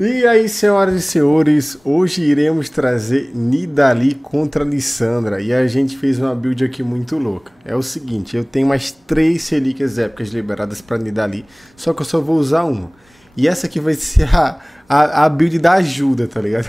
E aí, senhoras e senhores, hoje iremos trazer Nidali contra Lissandra e a gente fez uma build aqui muito louca. É o seguinte, eu tenho mais três relíquias épicas liberadas para Nidali, só que eu só vou usar uma. E essa aqui vai ser a, a, a build da ajuda, tá ligado?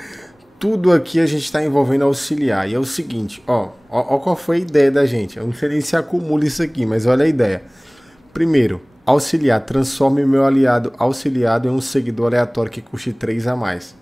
Tudo aqui a gente está envolvendo auxiliar. E é o seguinte, ó, ó, ó qual foi a ideia da gente. Eu não sei nem se acumula isso aqui, mas olha a ideia. Primeiro, Auxiliar. Transforme meu aliado auxiliado em um seguidor aleatório que custe 3 a mais.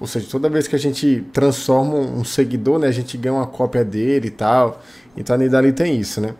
Ou seja, toda vez que a gente transforma um seguidor, né, a gente ganha uma cópia dele e tal. Então a Nidali tem isso, né?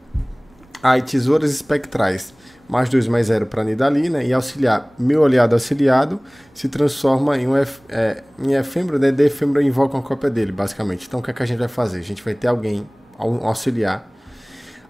Aí, tesouras espectrais. Mais 2 mais 0 para Nidali, né? E auxiliar. Meu aliado auxiliado se transforma em um é, em efêmero, né? De efêmero invoca uma cópia dele, basicamente. Então o que, é que a gente vai fazer? A gente vai ter alguém, um auxiliar.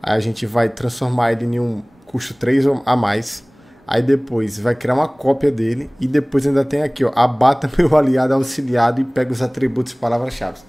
Aí a gente vai transformar ele em um custo 3 a mais. Aí depois vai criar uma cópia dele. E depois ainda tem aqui, ó. Abata meu aliado auxiliado e pega os atributos e palavras-chave.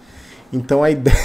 Então a ideia.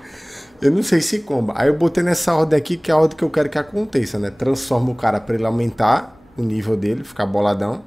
eu não sei se comba. Aí eu botei nessa ordem aqui, que é a ordem que eu quero que aconteça, né? Transforma o cara para ele aumentar o nível dele, ficar boladão.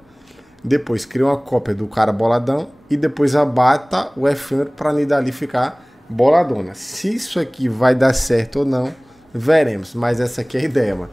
Depois cria uma cópia do cara boladão. E depois abata o efêmero para Nidali ficar boladona. Se isso aqui vai dar certo ou não, veremos. Mas essa aqui é a ideia, mano.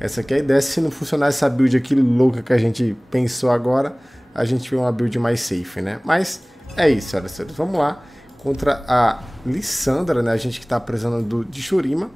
Essa aqui é a ideia. Se não funcionar essa build aqui louca que a gente pensou agora, a gente vê uma build mais safe, né? Mas é isso, senhoras e Vamos lá. Contra a Lissandra, né? A gente que tá precisando de Shurima.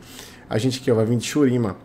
A gente aqui ó, vai vir de Shurima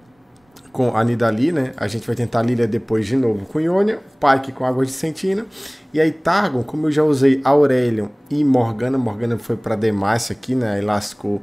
com a Nidali, né? A gente vai tentar Lilia depois de novo com Ionia, Pike com Água de Sentina. E aí Targon, como eu já usei Aurelion e Morgana, Morgana foi para Demacia aqui, né? E lascou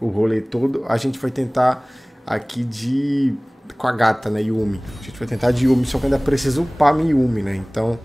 o rolê todo. A gente vai tentar aqui de com a gata, né, Yumi. A gente vai tentar de Yumi, só que ainda precisa upar minha Yumi, né? Então,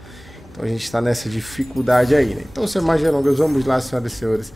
então a gente está nessa dificuldade aí, né? Então, sem mais delongas, vamos lá, senhoras e senhores,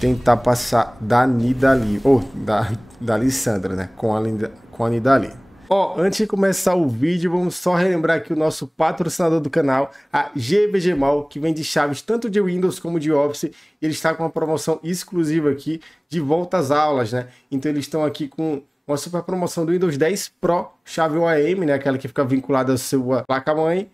tentar passar da Nidali, ou da, da Lissandra, né? Com a, com a Nidali. Ó, oh, antes de começar o vídeo, vamos só relembrar aqui o nosso patrocinador do canal, a GVG Mal, que vende chaves tanto de Windows como de Office. Ele está com uma promoção exclusiva aqui de volta às aulas, né? Então eles estão aqui com uma super promoção do Windows 10 Pro, chave OAM, né, aquela que fica vinculada à sua placa-mãe,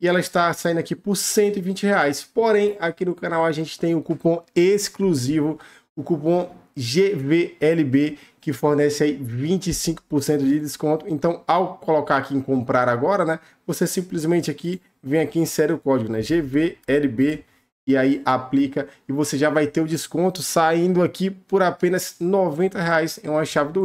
e ela está saindo aqui por 120 reais. Porém, aqui no canal a gente tem o cupom exclusivo, o cupom GVLB, que fornece aí 25% de desconto. Então, ao colocar aqui em comprar agora, né, você simplesmente aqui vem aqui insere o código, né, GVLB e aí aplica e você já vai ter o desconto saindo aqui por apenas 90 reais em uma chave do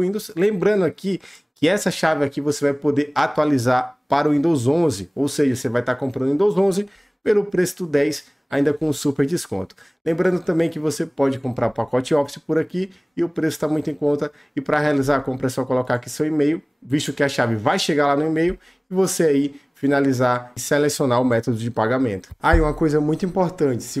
Windows. Lembrando aqui que essa chave aqui você vai poder atualizar para o Windows 11, ou seja, você vai estar comprando o Windows 11 pelo preço do 10 ainda com super desconto. Lembrando também que você pode comprar o pacote Office por aqui e o preço está muito em conta. E para realizar a compra é só colocar aqui seu e-mail, visto que a chave vai chegar lá no e-mail e você aí finalizar e selecionar o método de pagamento. Ah, e uma coisa muito importante, se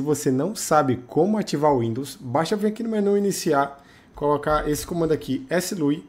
você não sabe como ativar o Windows, basta vir aqui no menu iniciar, colocar esse comando aqui, slui,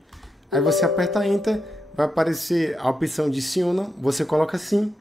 aí você aperta Enter, vai aparecer a opção de Siuna, você coloca sim,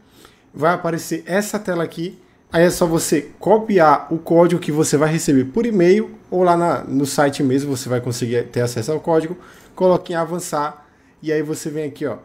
vai aparecer essa tela aqui, aí é só você copiar o código que você vai receber por e-mail ou lá na, no site mesmo você vai conseguir ter acesso ao código, coloque em avançar e aí você vem aqui ó,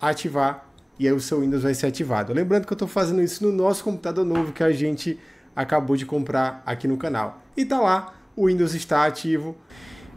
ativar e aí o seu Windows vai ser ativado. Lembrando que eu estou fazendo isso no nosso computador novo que a gente acabou de comprar aqui no canal. E tá lá, o Windows está ativo.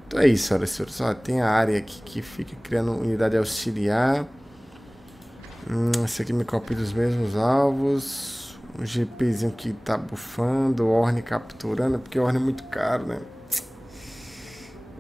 Então é isso, olha senhores. Ó, tem a área aqui que fica criando unidade auxiliar. Hum, esse aqui me copia dos mesmos alvos. Um GPzinho que tá bufando, Orne capturando, porque Orne é muito caro, né?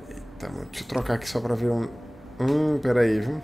Eita, deixa eu trocar aqui só pra ver um. Hum, peraí, viu?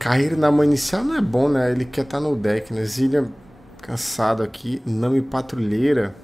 Cair na mão inicial não é bom, né? Ele quer estar tá no deck, né? Zilha cansado aqui. Nami patrulheira.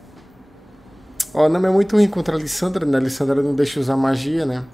Ó, Nami é muito ruim contra a Alessandra, né? A Alessandra não deixa usar magia, né?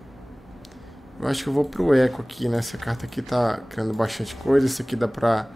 Eu acho que eu vou pro Eco aqui, né? Essa carta aqui tá criando bastante coisa. Isso aqui dá pra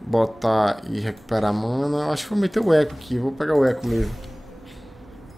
botar e recuperar mana. Eu acho que vou meter o Eco aqui. Vou pegar o Eco mesmo.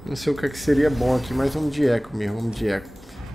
Não sei o que, é que seria bom aqui, mas vamos de Eco mesmo. Vamos de Eco.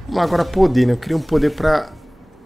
Vamos agora poder, né? Eu queria um poder pra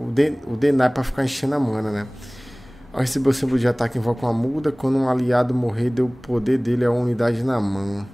o, de, o Denai pra ficar enchendo a mana, né? Ao receber o símbolo de ataque, invoca uma muda. Quando um aliado morrer, deu o poder dele a unidade na mão.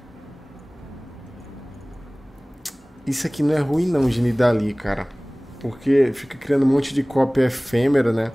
Isso aqui não é ruim não, de Nidali, cara. Porque fica criando um monte de cópia efêmera, né?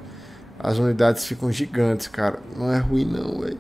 as unidades ficam gigantes, cara. Não é ruim não, velho.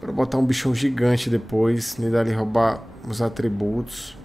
Pra botar um bichão gigante depois, Nidali roubar os atributos.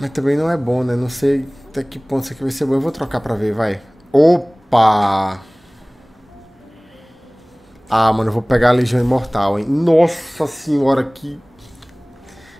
Mas também não é bom, né? Não sei até que ponto isso aqui vai ser bom. Eu vou trocar pra ver, vai. Opa! Ah, mano, eu vou pegar a Legião Imortal, hein? Nossa senhora, que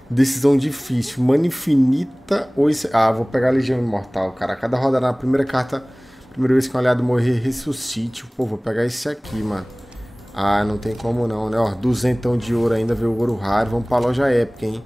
decisão difícil. Mana infinita ou... Isso... Ah, vou pegar a Legião Imortal, cara. Cada rodada na primeira carta... Primeira vez que um aliado morrer, ressuscite. Pô, vou pegar esse aqui, mano. Ah, não tem como não, né? Ó, duzentão de ouro ainda, veio o ouro raro. Vamos pra loja épica, hein?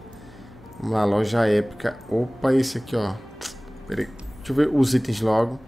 Uma loja épica. Opa, esse aqui, ó. Pera aí. Deixa eu ver os itens logo.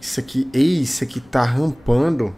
Isso aqui... Ei, isso aqui tá rampando...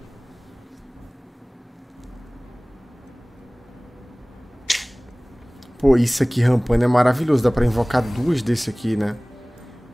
Pô, isso aqui rampando é maravilhoso. Dá pra invocar duas desse aqui, né?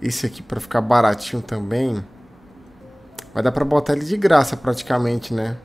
Esse aqui pra ficar baratinho também. Vai dar pra botar ele de graça praticamente, né?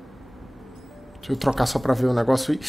Deixa eu trocar só pra ver o negócio aí.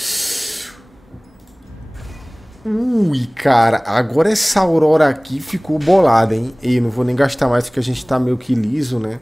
Ui, cara, agora essa aurora aqui ficou bolada, hein? E não vou nem gastar mais porque a gente tá meio que liso, né?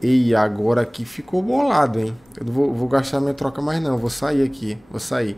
E agora aqui ficou bolado, hein? Eu não vou, vou gastar minha troca mais não, vou sair aqui, vou sair.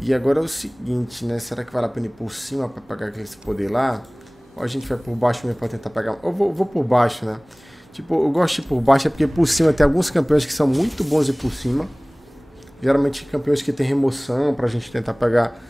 E agora é o seguinte, né? Será que vale a pena ir por cima para pegar aquele poder lá? Ou a gente vai por baixo mesmo para tentar pegar... Eu vou, vou por baixo, né? Tipo, eu gosto de ir por baixo é porque por cima tem alguns campeões que são muito bons de ir por cima. Geralmente campeões que tem remoção pra gente tentar pegar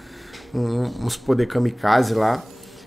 um, uns poder kamikaze lá.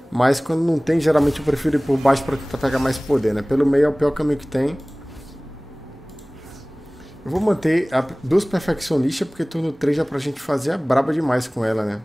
Mas quando não tem, geralmente eu prefiro ir por baixo para tentar pegar mais poder, né? Pelo meio é o pior caminho que tem. Eu vou manter a dos perfeccionistas, porque turno 3 já pra gente fazer a braba demais com ela, né?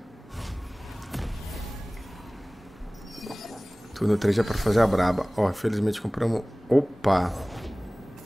Turno 3 já pra fazer a braba. Ó, infelizmente compramos... Opa!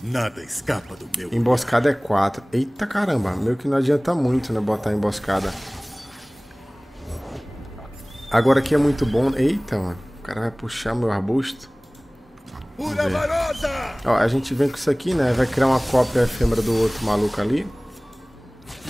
Nada escapa do meu. Emboscada é 4. Eita caramba, meio que não adianta muito, né, botar emboscada. Agora aqui é muito bom... Eita, mano. O cara vai puxar meu arbusto. Ó, a gente vem com isso aqui, né? Vai criar uma cópia efêmera do outro maluco ali.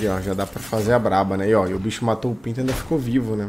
E ó, já dá pra fazer a braba, né? E ó, e o bicho matou o pinto e ainda ficou vivo, né?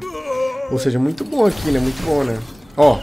Ou seja, muito bom aqui, né? Muito bom, né? Ó,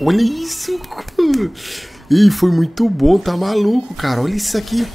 olha isso! Ih, foi muito bom, tá maluco, cara. Olha isso aqui.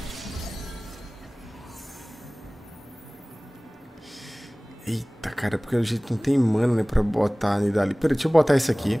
Cara, porque a gente não tem mana, né, pra botar ali dali. Peraí, deixa eu botar isso aqui.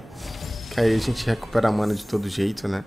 Que aí a gente recupera a mana de todo jeito, né?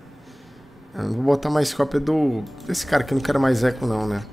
Eu não vou botar mais cópia do... Desse cara que eu não quero mais eco não, né?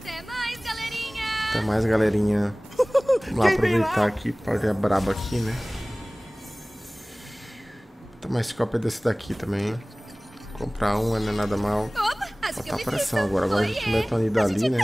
Até mais, galerinha! Até mais, galerinha. Vamos lá aproveitar aqui para ver a braba aqui, né? Botar mais cópia desse daqui também. Comprar uma não é nada mal. Botar pressão agora. Agora a gente mete uma unidade ali, né?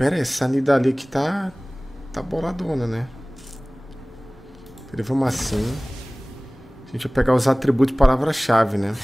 Pera aí, essa Nidali aqui tá... Tá boladona, né? Vamos assim. A gente vai pegar os atributos palavra-chave, né?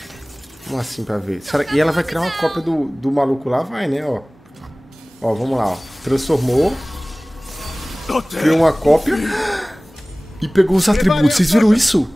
Vamos assim pra ver. E ela vai criar uma cópia do, do maluco lá? Vai, né? Ó. Ó, vamos lá, ó. Transformou. Criou uma cópia. E pegou os atributos. Vocês viram isso?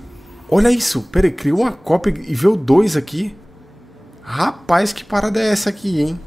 Olha isso. Pera aí, criou uma cópia e veio dois aqui. Rapaz, que parada é essa aqui, hein?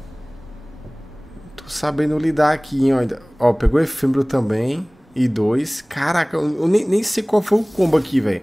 Sabendo lidar aqui, hein? Ó, pegou efêmero também. E dois. Caraca, eu nem, nem sei qual foi o combo aqui, velho.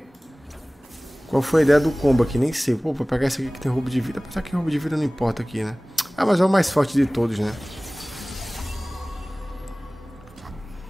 Qual foi a ideia do combo aqui? Nem sei. Pô, vou pegar esse aqui que tem roubo de vida. Apesar que roubo de vida não importa aqui, né? Ah, mas é o mais forte de todos, né?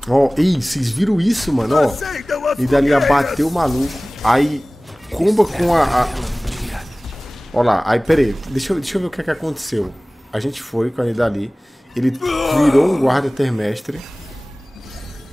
Ó, oh, ei, vocês viram isso, mano? Ó, e dali abateu o maluco. Aí, comba com a... a... Ó lá, aí, peraí. Deixa eu, deixa eu ver o que, é que aconteceu. A gente foi com a Nidali. Ele virou um guarda termestre.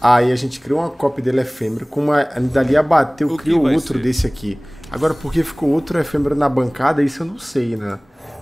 Aí a gente criou uma cópia dele efêmero. Como a dali abateu, criou outro ser? desse aqui. Agora, porque ficou outro efêmero na bancada, isso eu não sei, né?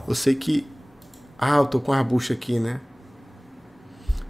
Eu sei que... Ah, eu tô com a arbusto aqui, né?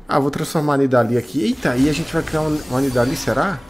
Ah, vou transformar a Nidali aqui. Eita, aí a gente vai criar uma Nidali, será?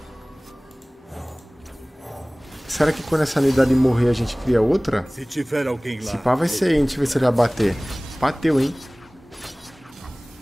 Será que quando essa Nidali morrer a gente cria outra? Se tiver alguém lá... Se pá vai ser, a gente ver se ele vai bater. Bateu, hein?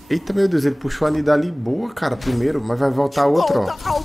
Eita, meu Deus, ele puxou a Nidali boa, cara, primeiro, mas vai voltar outra, ó.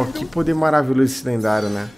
Ó, que poder maravilhoso esse lendário, né?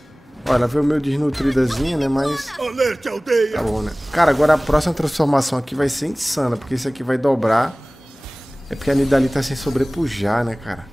Ó, ela veio meio desnutridazinha, né, mas... Tá bom, né? Cara, agora a próxima transformação aqui vai ser insana, porque esse aqui vai dobrar É porque a Nidali tá sem sobrepujar, né, cara?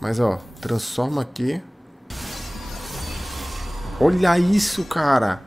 Mas, ó, transforma aqui. Olha isso, cara.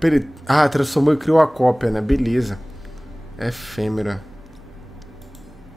Peraí. Ah, transformou e criou a cópia, né? Beleza. Efêmera.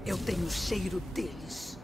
Eu tenho o cheiro deles.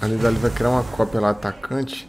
A Nidali vai criar uma cópia lá, atacante.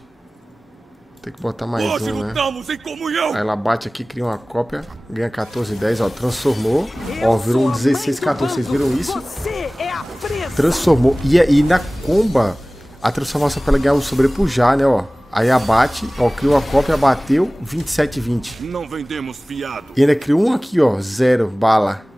Tem que botar mais Hoje um, né? lutamos em comunhão! Aí ela bate aqui, cria uma cópia, ganha 14, 10, ó, transformou. Eu Ó, virou um a 16, mãe do 14, vocês viram isso? Você é a presa. Transformou. E aí na comba, a transformação pra ela ganhar o sobrepujar, né, ó. Aí abate, ó, criou a cópia, bateu, 27, 20. Não vendemos fiado. E ainda criou um aqui, ó, zero, bala.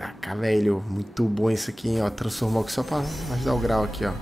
Caraca, velho, muito bom isso aqui, hein, ó. Transformou aqui só pra ajudar o grau aqui, ó.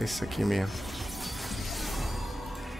É isso aqui mesmo.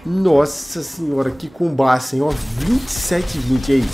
Nossa senhora, que combate, hein, ó. 27, 20 aí.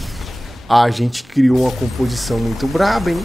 A gente criou uma composição muito braba, hein.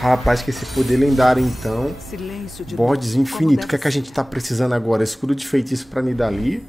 Rapaz, que esse poder lendário, então. De Bordes infinito. O que é que a gente tá precisando agora? Escudo de feitiço pra Nidali.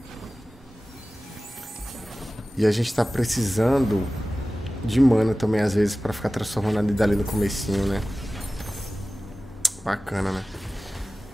E a gente tá precisando de mana também, às vezes, pra ficar transformando a Nidali no comecinho, né? Bacana, né?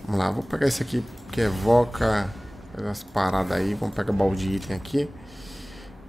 Vamos lá, vou pegar esse aqui que evoca faz umas paradas aí. Vamos pegar balde item aqui.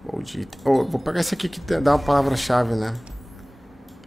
Balde item. Oh, vou pegar esse aqui que dá uma palavra-chave, né?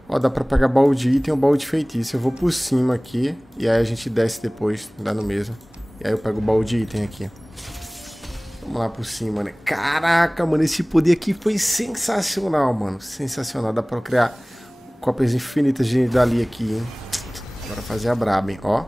Ó, dá pra pegar baú de item ou baú de feitiço. Eu vou por cima aqui e aí a gente desce depois, dá no mesmo. E aí eu pego o baú de item aqui. Vamos lá por cima, né? Caraca, mano, esse poder aqui foi sensacional, mano. Sensacional. Dá pra criar cópias infinitas de dali aqui, hein? Bora fazer a braba, hein? Ó.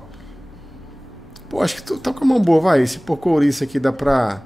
Pô, acho que tu tá com a mão boa, vai. Esse porcouriço aqui dá pra...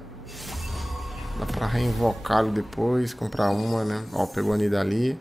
Dá pra reinvocá-lo depois, comprar uma, né? Ó, pegou a Nidali.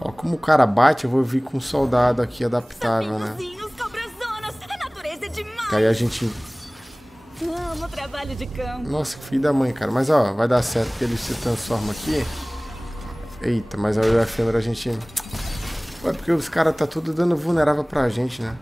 Ó, como o cara bate, eu vou vir com um soldado aqui adaptável, né? É. Que aí a gente... Trabalho de campo. Nossa, que filho da mãe, cara. Mas, ó, vai dar certo porque ele se transforma aqui. Eita, mas aí o efêmero a gente... Ué, porque os caras tá tudo dando vulnerável pra gente, né?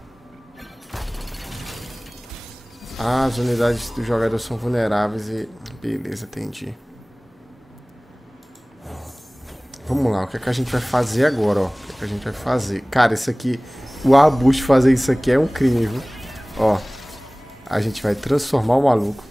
Ah, as unidades do jogador são vulneráveis e... Beleza, entendi. Vamos lá, o que é que a gente vai fazer agora, ó? O que é que a gente vai fazer? Cara, isso aqui... O Arbusto fazer isso aqui é um crime, viu? Ó, a gente vai transformar o maluco.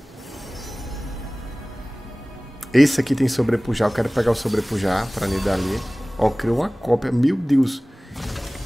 Esse aqui tem sobrepujar, eu quero pegar o sobrepujar pra Nidali. Ó, criou uma cópia, meu Deus.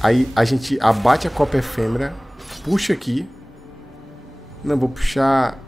Aí a gente abate a cópia efêmera, puxa aqui. Não, vou puxar...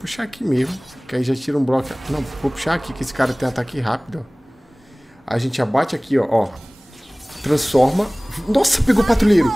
Puxar aqui mesmo, que aí já tira um bloco. Não, vou puxar aqui, que esse cara tem ataque rápido. A gente abate aqui, ó, ó. Transforma. Nossa, pegou o patrulheiro.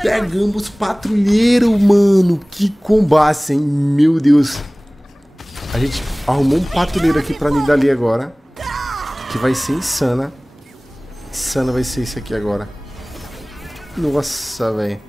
Pegamos patrulheiro, mano. Que combate, hein? Meu Deus. A gente arrumou um patrulheiro aqui pra Nidali agora. Que vai ser insana. Insana vai ser esse aqui agora. Nossa, velho.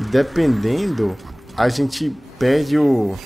E dependendo, a gente perde o,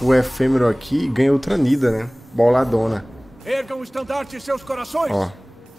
o efêmero aqui e ganha outra Nida, né? Boladona. Ergam o estandarte seus corações! Ó,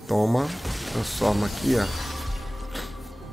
toma, transforma aqui, ó.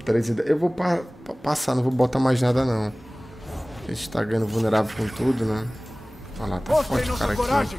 3 10. Eu vou pa pa- passar, não vou botar mais nada não. A gente tá ganhando vulnerável com tudo, né? Olha lá, tá forte o cara aqui.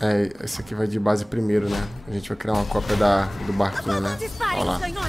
É, esse aqui vai de base primeiro, né? A gente vai criar uma cópia da, do barquinho, né? Olha lá, barquinho.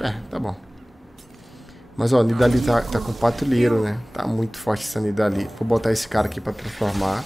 É, tá bom. Mas ó, Nidali tá, tá com patrulheiro, né? Tá muito forte essa Nidali. Vou botar esse cara aqui pra transformar.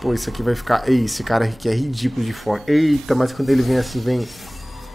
Pô, isso aqui vai ficar... Ei, esse cara aqui é ridículo de forte. Eita, mas quando ele vem assim, vem...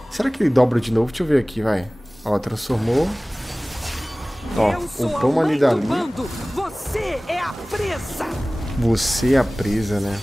Será que ele dobra de novo? Deixa eu ver aqui, vai. Ó, transformou. Ó, Eu sou upou a uma mãe do Nidali. bando. Você é a presa. Você é a presa, né?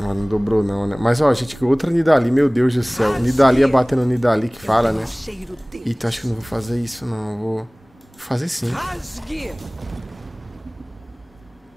Ó, não dobrou não, né? Mas ó, gente, que outra Nidali, meu Deus do céu. Nidali ia batendo Nidali que fala, né? O. Eita, acho que eu não vou fazer isso não. Eu vou fazer sim.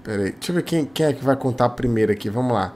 Pera aí. Deixa eu ver quem, quem é que vai contar primeiro aqui. Vamos lá.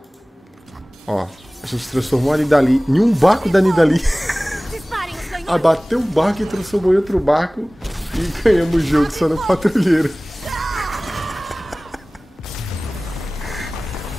Ó, a gente transformou a Nidali em um barco da Nidali. Abateu um barco e transformou em outro barco. E ganhamos o jogo só no patrulheiro.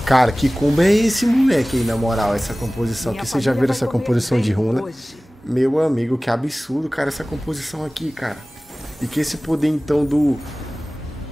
Cara, que combo é esse moleque aí, na moral, essa composição aqui. Vocês já viram essa composição de runa? hoje. Meu amigo, que absurdo, cara, essa composição aqui, cara. E que esse poder então do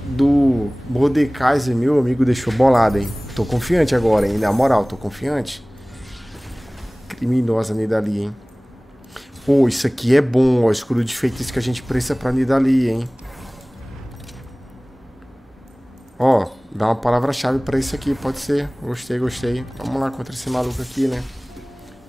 do Mordekaiser, meu amigo, deixou bolado, hein? Tô confiante agora, hein? Na moral, tô confiante. Criminosa Nidali, hein? Pô, isso aqui é bom, ó. Escudo de feitiço que a gente precisa pra Nidali, hein? Ó, dá uma palavra-chave pra isso aqui, pode ser. Gostei, gostei. Vamos lá contra esse maluco aqui, né?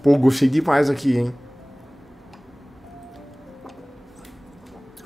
Pô, gostei demais aqui, hein?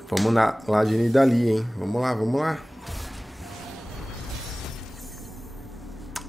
Vamos na, lá de Nidali, hein? Vamos lá, vamos lá.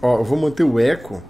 Ó, eu vou manter o Eco.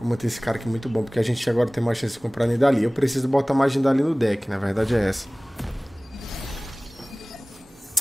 Vou manter esse cara aqui muito bom, porque a gente agora tem mais chance de comprar Nidali. Eu preciso botar mais Nidali no deck, na verdade é essa.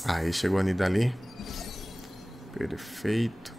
Aí chegou a Nidali. Perfeito.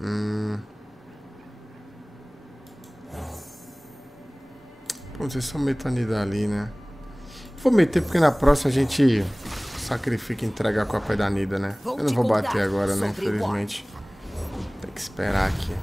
Hum. Pô, vocês só metam a Nidali, né? Vou meter porque na próxima a gente sacrifica e entrega a Copa da Nida, né? Eu não vou bater agora, né? Infelizmente. Tem que esperar aqui.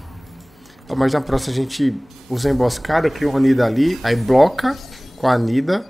mas na próxima a gente usa a emboscada, cria uma Nida ali, aí bloca com a Nida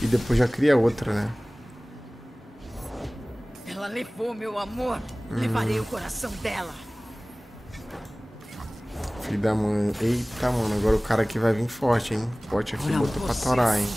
e depois já cria outra, né? Ela levou meu amor. Hum. Levarei o coração dela. Filho da mãe. Eita, mano. Agora o cara aqui vai vir forte, hein? Forte aqui, botou pra torar, hein?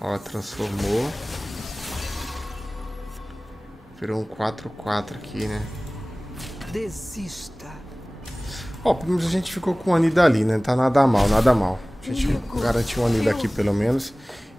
Ó, transformou. Virou um 4-4 aqui, né? Desista. Ó, pelo menos a gente ficou com o Anida ali, né? Tá nada mal, nada mal. A gente garantiu o Anida aqui, pelo menos.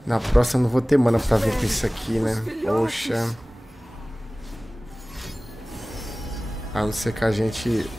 Na próxima não vou ter mana pra vir com isso aqui, né? Poxa. A não ser que a gente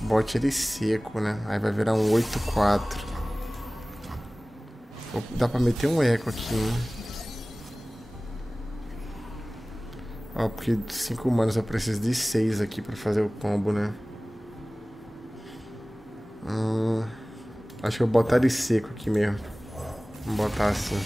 bote ele seco, né? Aí vai virar um 8-4. Dá pra meter um eco aqui, hein? Ó, porque 5 humanos eu preciso de 6 aqui pra fazer o combo, né? Hum, acho que eu vou botar ele seco aqui mesmo. Vamos botar assim.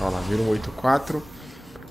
Ó lá, vira um 8-4.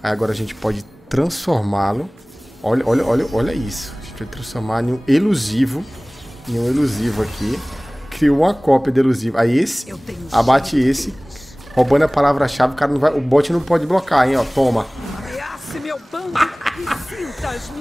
Aí agora a gente pode transformá-lo. Olha, olha, olha, olha isso. A gente vai transformar em um elusivo. Em um elusivo aqui. Criou uma cópia de elusivo. Aí esse, abate esse. Roubando a palavra-chave, o cara não vai. O bot não pode blocar, hein, ó. Toma.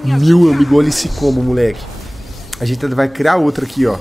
Meu meu amigo, olha esse combo, moleque. A gente vai criar outra aqui, ó.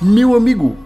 Meu amigo.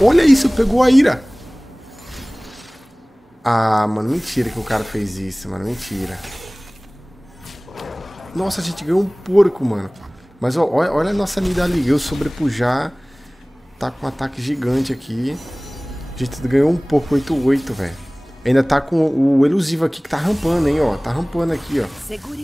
Olha isso, pegou a ira. Ah, mano, mentira que o cara fez isso, mano. Mentira. Nossa, a gente ganhou um porco, mano. Mas ó, olha, olha a nossa Nida ali. Eu sobrepujar. Tá com um ataque gigante aqui. A gente ganhou um porco 8-8, velho. Ainda tá com o elusivo aqui que tá rampando, hein, ó. Tá rampando aqui, ó.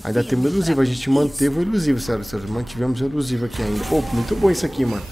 Ainda tem o elusivo. A gente manteve o elusivo, sério, sério. Mantivemos o elusivo aqui ainda. Pô, muito bom isso aqui, mano.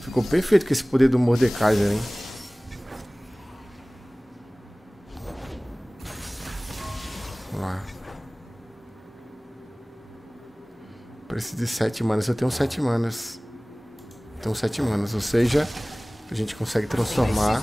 Ficou perfeito com esse poder do Mordekaiser, hein. Vamos lá. Preciso de 7 manas. Eu tenho 7 manas. Tenho 7 manas. Ou seja, a gente consegue transformar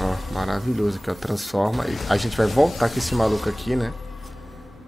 Ó, maravilhoso aqui, ó. Transforma. E a gente vai voltar com esse maluco aqui, né?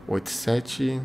8, 7.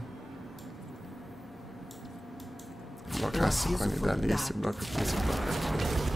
Blocar essa qualidade ali, esse bloco aqui, esse bloco aqui.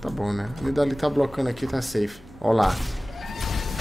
Tá bom, né? A Nidali tá blocando aqui, tá safe. Ó lá.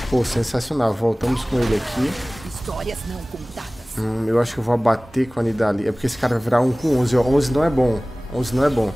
Pô, sensacional. Voltamos com ele aqui. Histórias não contadas. Hum, eu acho que eu vou abater com a Nidali. É porque esse cara vai virar 1 com 11. Ó, 11 não é bom. 11 não é bom.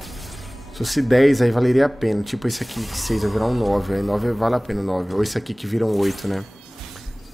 Se fosse 10, aí valeria a pena. Tipo esse aqui, 6 vai virar um 9. Aí 9 vale a pena 9. Ou esse aqui que vira um 8, né?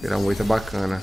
Virar um 8 é bacana.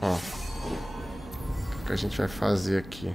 Ó. O que a gente vai fazer aqui?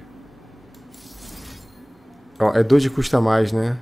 Ó, é 2 de custa a mais, né?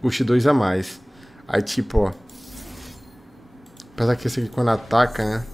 Custe 2 a mais. Aí tipo, ó. Apesar que esse aqui quando ataca, né?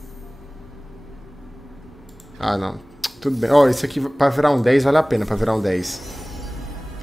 Ah, não. Tudo bem. Ó, oh, esse aqui pra virar um 10 vale a pena pra virar um 10.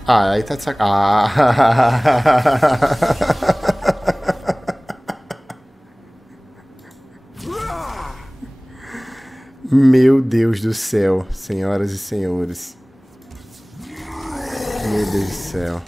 Ah, aí tá de sac... Ah! Meu Deus do céu, senhoras e senhores. Meu Deus do céu.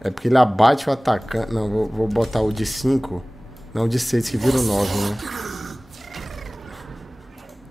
É porque ele abate o atacante. Não, vou, vou botar o de 5. Não, o de 6 que vira o 9, né?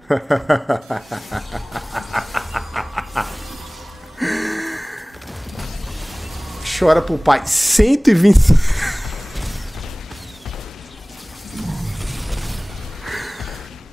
Chora pro pai. 120.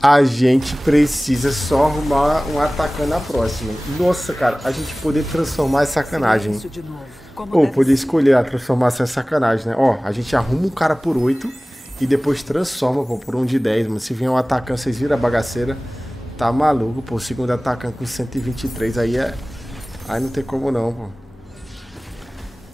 A gente precisa só arrumar um atacante na próxima. Nossa, cara, a gente poder transformar é sacanagem. Ou poder escolher a transformação é sacanagem, né? Ó, a gente arruma um cara por 8 e depois transforma, pô, por um de 10, mano. Se vier um atacante, vocês viram a bagaceira. Tá maluco, pô. Segundo atacante com 123, aí é. Aí não tem como não, pô.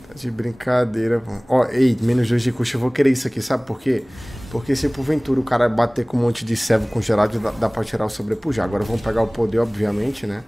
Tá de brincadeira, pô. Ó, ei, menos 2 de custo, eu vou querer isso aqui, sabe por quê? Porque se porventura o cara bater com um monte de servo congelado, dá, dá pra tirar o sobrepujar. Agora vamos pegar o poder, obviamente, né?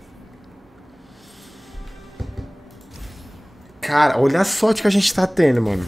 Cara, olha a sorte que a gente tá tendo, mano.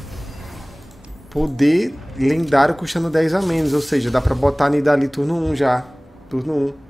Poder lendário custando 10 a menos. Ou seja, dá pra botar Nidali turno 1 já. Turno 1.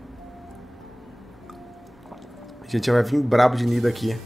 A gente vai vir brabo de Nida aqui.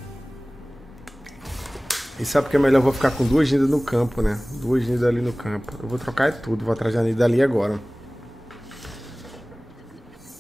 E sabe porque é melhor? Eu vou ficar com duas Nidas no campo, né? Duas Nidas ali no campo. Eu vou trocar é tudo. Vou atrás da Nidali agora.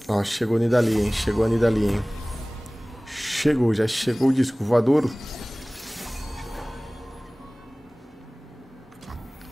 Ó, chegou a Nidali, hein? Chegou a Nidali, hein? Chegou, já chegou o disco voador.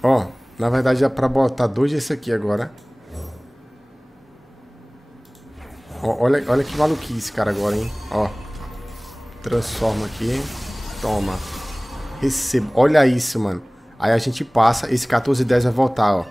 Ó, na verdade é pra botar dois desse aqui agora. Ó, olha, olha que maluquice, cara, agora, hein? Ó. Transforma aqui. Toma. Receba. Olha isso, mano. Aí a gente passa. Esse 1410 vai voltar, ó.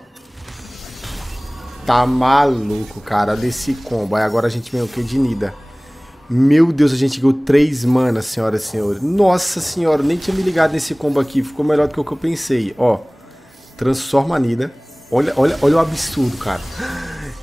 Tá maluco, cara. Olha esse combo. Aí agora a gente vem o que de Nida. Meu Deus, a gente ganhou 3 manas, senhoras e senhores. Nossa senhora, nem tinha me ligado nesse combo aqui. Ficou melhor do que o que eu pensei. Ó, transforma a Nida. Olha, olha, olha o absurdo, cara.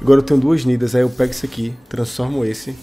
Agora eu tenho duas Nidas. Aí eu pego isso aqui, transformo esse.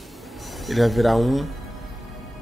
Ele vai virar um...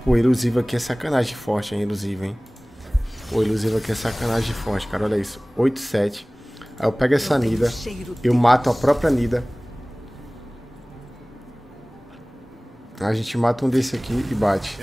Pô, elusivo aqui é sacanagem forte, hein? Elusivo, hein? Pô, elusivo aqui é sacanagem forte, cara. Olha isso. 8, 7. Aí eu pego essa Nida. Eu mato a própria Nida. A gente mata um desse aqui e bate.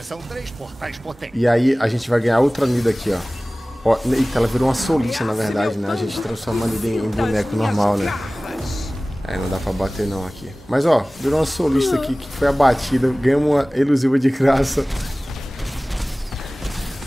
E aí a gente vai ganhar outra Nida aqui, ó. ó eita, ela virou uma solista, na verdade, né? A gente transforma a Nida em, em boneco normal, né? É, não dá pra bater não aqui. Mas ó, virou uma solista aqui que foi abatida. Ganhamos uma elusiva de graça.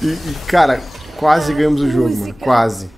E, e, cara, quase ganhamos o jogo, mano. Quase.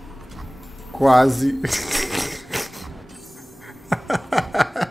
Quase.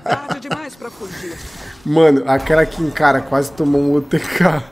Tarde demais pra fugir. Mano, aquela que encara quase tomou um OTK.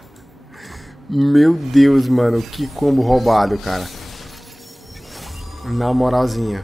Meu Deus, mano. Que combo roubado, cara. Na moralzinha.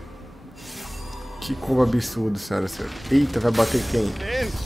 Que combo absurdo, sério, sério. Eita, vai bater quem?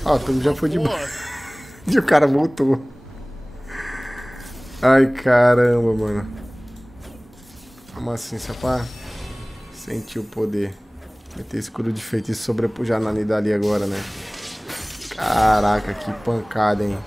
Ah, já foi de... e o cara voltou. Ai, caramba, mano. Como assim, só pra sentir o poder. Meter escudo de feitiço sobrepujar na Nidali agora, né? Caraca, que pancada, hein?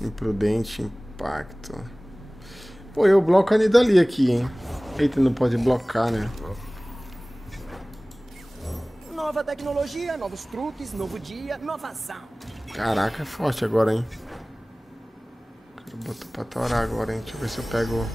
Imprudente impacto. Pô, eu bloco a Nidali aqui, hein? Eita, não pode blocar, né? Nova tecnologia, novos truques, novo dia, inovação. Caraca, é forte agora, hein? Quero botar pra torar agora, hein? Deixa eu ver se eu pego...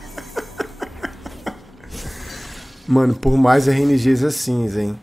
Mano, por mais RNGs assim, hein?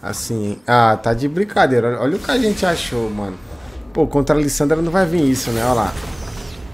Assim, hein? Ah, tá de brincadeira. Olha o que a gente achou, mano. Pô, contra a Lissandra não vai vir isso, né? Olha lá.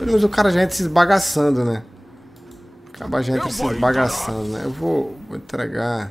Pelo menos o cara já entra se esbagaçando, né? Acaba já entra se esbagaçando, né? Eu vou, vou entregar...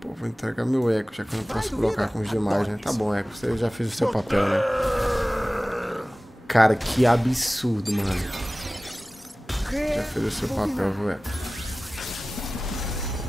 Pô, vou entregar meu eco, já que eu não posso colocar com os demais, né? Tá bom, eco, você já fez o seu papel, né? Cara, que absurdo, mano. Já fez o seu papel, viu, eco?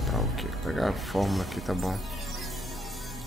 Tá, ok. Vou pegar a fórmula aqui, tá bom.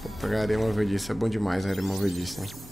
Vou pegar areia movediça, é bom demais a areia movediça, hein?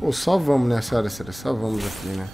Pô, só vamos, né, senhora, senhora? Só vamos aqui, né?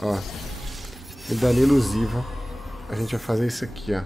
Ó. Medalha elusiva. A gente vai fazer isso aqui, ó.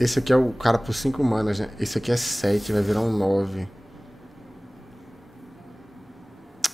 Esse aqui é o cara por 5 manas, né? Esse aqui é 7, vai virar um 9.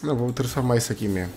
Não, vou transformar isso aqui mesmo.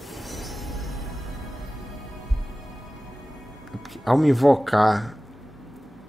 Ao me invocar...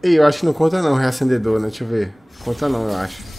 Ei, eu acho que não conta não, reacendedor, né? Deixa eu ver. Conta não, eu acho.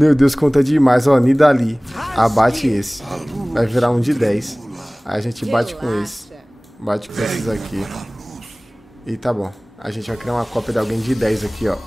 Meu Deus, conta demais. Ó, Nidali. Abate esse. Vai virar um de 10. Aí a gente bate com esse. Bate com esses aqui. E tá bom. A gente vai criar uma cópia de alguém de 10 aqui, ó.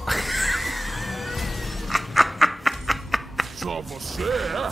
É?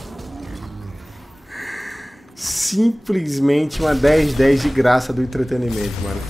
Simplesmente uma 10-10 de graça do entretenimento, mano.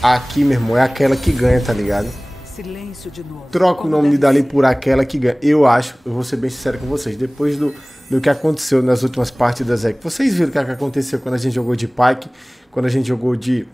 Aqui, meu irmão, é aquela que ganha, tá ligado? Silêncio de novo. Troca o nome de Dali por aquela que ganha. Eu acho, eu vou ser bem sincero com vocês, depois do, do que aconteceu nas últimas partidas aí, vocês viram o que que aconteceu quando a gente jogou de Pike, quando a gente jogou de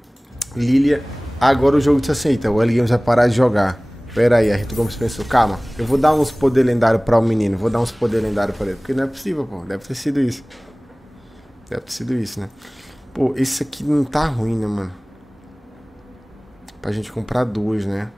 Lilia, agora o jogo disse assim, então, o L Games vai parar de jogar. Pera aí, a Rito Gomes pensou, calma, eu vou dar uns poder lendário para o menino, vou dar uns poder lendário para ele, porque não é possível, pô, deve ter sido isso. Deve ter sido isso, né? Pô, esse aqui não tá ruim, né, mano? Pra gente comprar duas, né?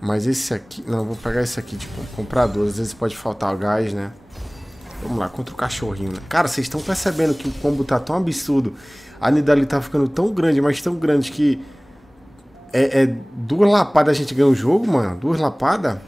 Mas esse aqui. Não, vou pegar esse aqui, tipo, comprar duas. Às vezes pode faltar gás, né? Vamos lá, contra o cachorrinho, né? Cara, vocês estão percebendo que o combo tá tão absurdo. A Nidali tá ficando tão grande, mas tão grande que. É, é duas lapadas a gente ganha o jogo, mano? Duas lapadas?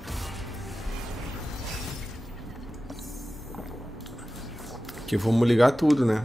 Que vamos ligar tudo, né?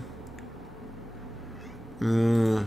Hum.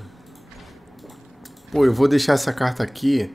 Pô, eu vou deixar essa carta aqui.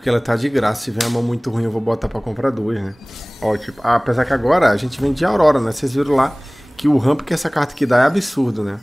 Porque ela tá de graça. Se vier uma muito ruim, eu vou botar pra comprar duas, né? Ó, tipo, ah, apesar que agora a gente vende Aurora, né? Vocês viram lá que o ramp que essa carta aqui dá é absurdo, né?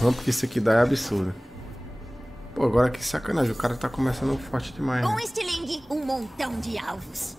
O ramp que isso aqui dá é absurdo. Pô, agora que sacanagem. O cara tá começando forte demais, Com né? estilingue, um montão de alvos.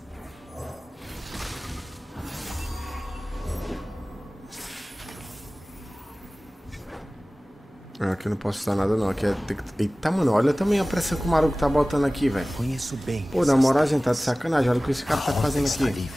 Ah, Aqui eu não posso usar nada não. Aqui é... tem que- Eita, mano. Olha também a pressão que o maluco tá botando aqui, velho. Conheço bem. Pô, na moral, gente, tá de sacanagem. Olha o que esse cara tá fazendo aqui.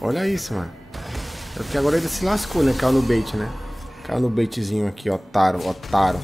Olha isso, mano. É porque agora ele se lascou, né? Caiu no bait, né? Caiu no baitzinho aqui, otário, otário.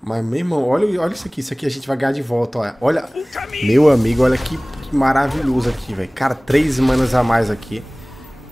Mas, meu irmão, olha, olha isso aqui. Isso aqui a gente vai ganhar de volta, olha. Olha, meu amigo, olha que, que maravilhoso aqui, velho. Cara, três manas a mais aqui.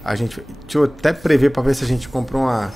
A gente... Deixa eu até prever pra ver se a gente compra uma...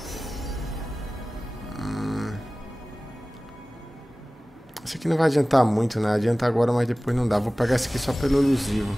Isso aqui não vai adiantar muito, né? Adianta agora, mas depois não dá. Vou pegar esse aqui só pelo elusivo.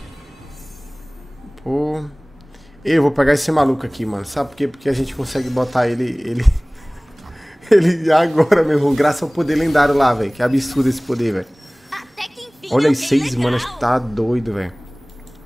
Pô. Eu vou pegar esse maluco aqui, mano. Sabe por quê? Porque a gente consegue botar ele. Ele. Ele agora, meu irmão. Graças ao poder lendário lá, velho. Que absurdo esse poder, velho. Olha aí, alguém seis legal. manas. Tá doido, velho.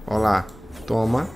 Olha lá. Toma.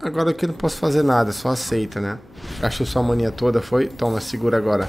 Agora aqui eu não posso fazer nada. Só aceita, né? Gastou sua mania toda, foi? Toma, segura agora.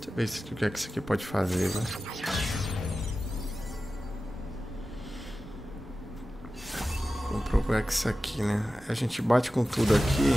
Deixa eu ver se- o que é que isso aqui pode fazer, velho. Comprou o X aqui, né? A gente bate com tudo aqui.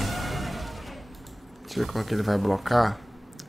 Deixa eu ver como é que ele vai blocar.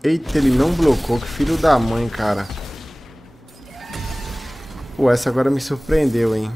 Eita, ele não blocou. Que filho da mãe, cara. Pô, essa agora me surpreendeu, hein?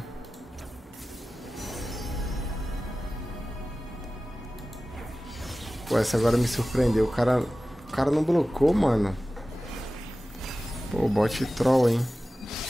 Pô, essa agora me surpreendeu. O cara, o cara não blocou, mano. Pô, bot troll, hein?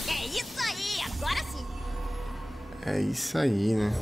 É isso aí, agora sim. É isso aí, né?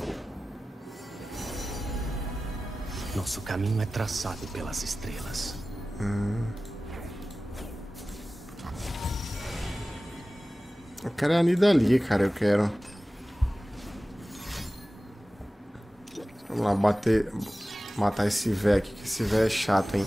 Nosso caminho é traçado pelas estrelas. Eu quero a Nidalee, cara, eu quero. Vamos lá, bater. Matar esse véio aqui, que esse véio é chato, hein?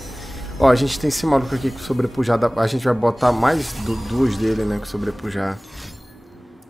Ó, a gente tem esse maluco aqui com sobrepujada. A gente vai botar mais du- duas dele, né? Com sobrepujar.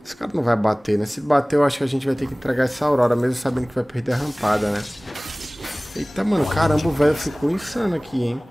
Esse cara não vai bater, né? Se bater, eu acho que a gente vai ter que entregar essa aurora, mesmo sabendo que vai perder a rampada, né? Eita, mano, caramba, o velho ficou insano aqui, hein?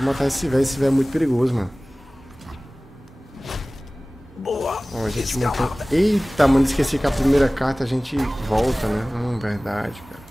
Vou matar esse velho, esse velho é muito perigoso, mano. Boa! Ó, a gente montou... Eita, mano, esqueci que a primeira carta a gente volta, né? Hum, verdade, cara.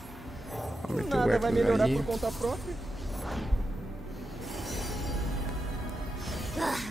Vou meter o Nada vai Epic melhorar aí. por conta própria.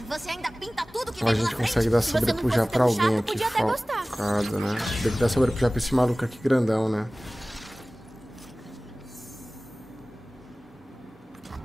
Você ainda pinta tudo que Ó, a gente consegue frente. dar sobrepujar pra alguém aqui focado, né? Tem que dar sobrepujar pra esse maluco aqui grandão, né?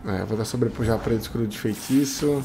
É, vou dar sobrepujar pra ele escudo de feitiço.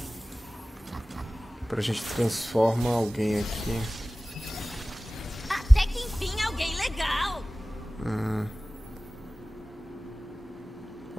Pra gente transformar alguém aqui. Até que enfim alguém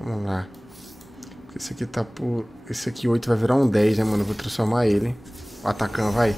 Vamos lá. Esse aqui tá por... Esse aqui 8 vai virar um 10, né, mano? Eu vou transformar ele. O atacante vai.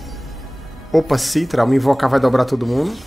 Opa, Citra. Me invocar vai dobrar todo mundo.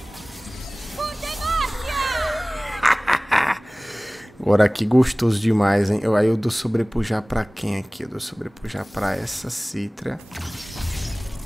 Agora aqui, gostoso demais, hein? Eu, aí eu dou sobrepujar pra quem aqui? Eu dou sobrepujar pra essa Citra.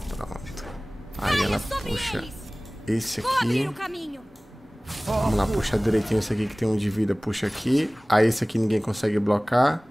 Pronto. Aí ela puxa esse aqui. Vamos lá, puxa direitinho esse aqui que tem um de vida, puxa aqui. Aí esse aqui ninguém consegue blocar.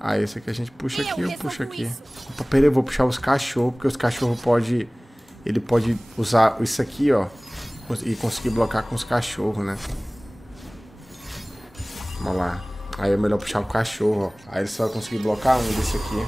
Aí esse aqui a gente puxa aqui, eu puxo aqui. Opa, peraí, eu vou puxar os cachorros, porque os cachorros pode... Ele pode usar isso aqui, ó. E conseguir blocar com os cachorros, né? Vamos lá. Aí é melhor puxar o cachorro, ó. Aí ele só vai conseguir blocar um desse aqui.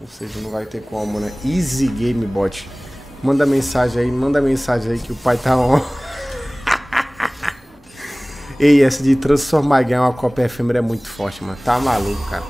Ou seja, não vai ter como, né? Easy Game Bot. Manda mensagem aí, manda mensagem aí que o pai tá on. Ei, essa de transformar e ganhar uma Copa efêmera é muito forte, mano. Tá maluco, cara.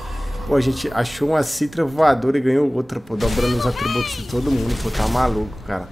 Pô, a gente achou uma citra voadora e ganhou outra, pô. Dobrando os atributos de todo mundo, pô. Tá maluco, cara.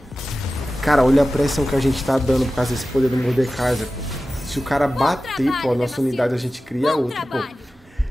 Cara, olha a pressão que a gente tá dando por causa desse poder do Mordecai, pô. Se o cara bater, pô, a nossa unidade, a gente cria outra, pô.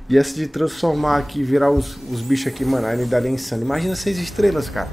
E essa de transformar aqui, virar os, os bichos aqui, mano, a unidade é insana. Imagina seis estrelas, cara.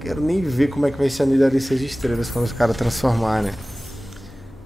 Quero nem ver como é que vai ser a unidade de seis estrelas quando os caras transformar, né?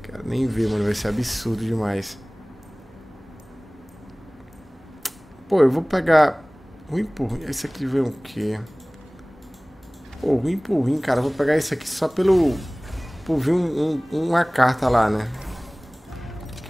Quero nem ver, mano. Vai ser absurdo demais. Pô, eu vou pegar... Ruim por ruim. Esse aqui vem o quê? Pô, ruim por ruim, cara. Eu vou pegar esse aqui só pelo... Por vir um, um, uma carta lá, né?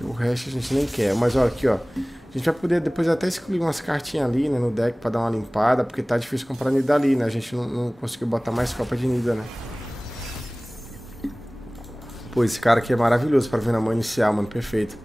Que o resto a gente nem quer. Mas, ó, aqui, ó. A gente vai poder depois até excluir umas cartinhas ali, né, no deck pra dar uma limpada, porque tá difícil comprar Nida ali, né? A gente não, não conseguiu botar mais copa de Nida, né? Pô, esse cara aqui é maravilhoso pra ver na mão inicial, mano. Perfeito.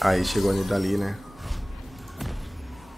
Aí, chegou a Nida ali, né?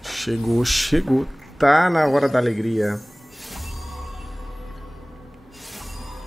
Chegou, chegou. Tá na hora da alegria.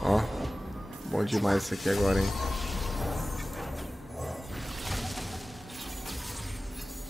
Ó. Bom demais isso aqui agora, hein?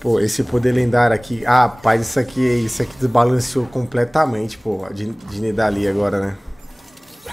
Pô, esse poder lendário aqui. Ah, pai, isso aqui, isso aqui desbalanceou completamente, pô, de, de Nidali agora, né?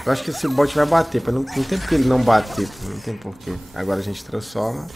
Eu acho que esse bot vai bater, pra não, não tem porque ele não bater, pô, não tem porquê. Agora a gente transforma.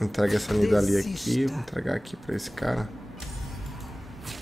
Entrega essa Nidali aqui, vou entregar aqui pra esse cara.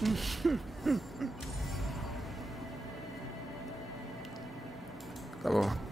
Tá bom.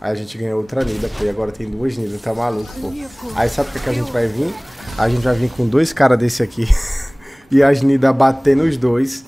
Aí a gente ganhou outra Nida, pô, e agora tem duas Nidas, tá maluco, pô. Aí sabe o que, que a gente vai vir? A gente vai vir com dois caras desse aqui. e as Nidas bater nos dois.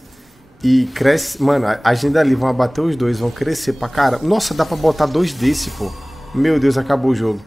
E cresce. Mano, as Nidas ali vão abater os dois, vão crescer pra cara. Nossa, dá pra botar dois desse, pô. Meu Deus, acabou o jogo.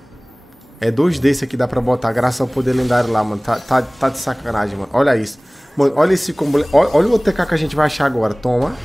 É dois desse aqui dá pra botar, graças ao poder lendário lá, mano. Tá, tá, tá de sacanagem, mano. Olha isso. Mano, olha esse combo. Olha, olha o OTK que a gente vai achar agora. Toma.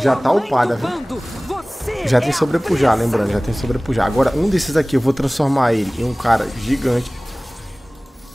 Já tá upada, viu? Já tem sobrepujar, lembrando, já tem sobrepujar. Agora, um desses aqui eu vou transformar ele em um cara gigante.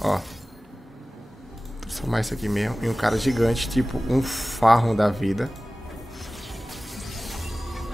Ó. Transformar isso aqui mesmo em um cara gigante, tipo um farro da vida.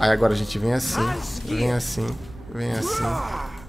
Aí agora a gente vem assim, vem assim, vem assim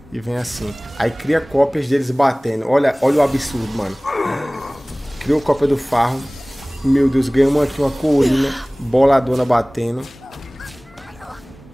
e vem assim. Aí cria cópias deles batendo. Olha, olha o absurdo, mano. Criou cópia do farro. Meu Deus, ganhamos aqui uma corina boladona batendo.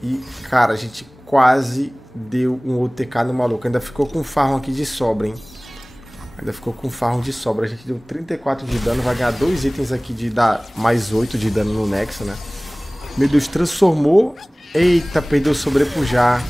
E, cara, a gente quase deu um OTK no maluco. Ainda ficou com farm aqui de sobra, hein? Ainda ficou com farm de sobra. A gente deu 34 de dano. Vai ganhar dois itens aqui de dar mais 8 de dano no Nexo, né? Meu Deus, transformou. Eita, perdeu sobrepujar.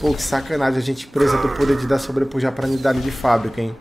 Pô, que sacanagem. A gente presa do poder de dar sobrepujar pra unidade de fábrica, hein?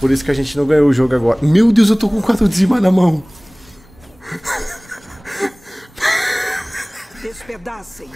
Por isso que a gente não ganhou o jogo agora. Meu Deus, eu tô com 4 dizima na mão. Despedacem.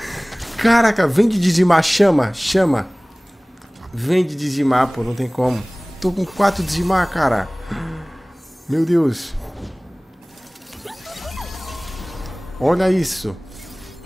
Caraca, vem de dizimar, chama, chama. Vem de dizimar, pô, não tem como. Tô com 4 dizimar, cara. Meu Deus. Olha isso.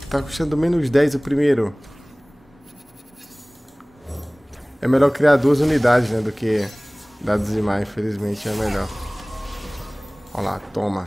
Tá custando menos 10 o primeiro. É melhor criar duas unidades, né, do que dar dizimar, infelizmente é melhor. Olha lá, toma.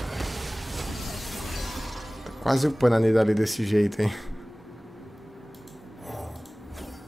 Quase a Nida ali desse jeito, hein.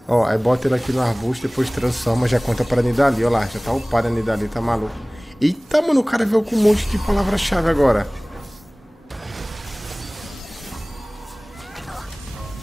Ó, aí bota ele aqui no arbusto, depois transforma, já conta pra Nidali, ó lá, já tá upado a Nidali, tá maluco. Eita, mano, o cara veio com um monte de palavra-chave agora.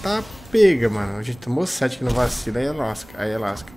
tá pega, mano. A gente tomou 7 que não vacila, aí é lasca. Aí é lasca.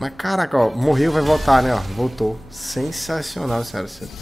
Mas caraca, ó, morreu, vai voltar, né, ó. Voltou. Sensacional, sério. sério.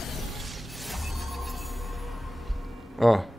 Ó.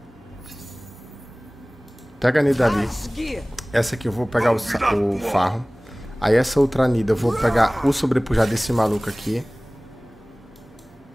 Pega a Nida ali. Essa aqui eu vou pegar o, o farro. Aí essa outra Nida eu vou pegar o sobrepujar desse maluco aqui.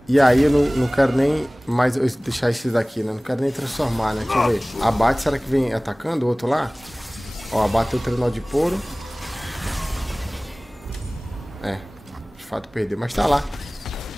E aí eu não, não quero nem mais deixar esse daqui, né? Não quero nem transformar, né? Deixa eu ver. Abate, será que vem atacando o outro lá? Ó, abateu o trenó de poro. É, de fato perdeu, mas tá lá.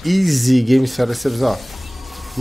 Easy Game Services, ó.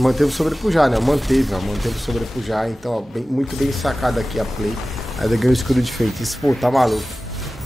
Manteve o sobrepujar, né? Manteve, ó. Manteve o sobrepujar. Então, ó, bem- muito bem sacado aqui a play. Ainda ganhou o escudo de feitiço. Pô, tá maluco.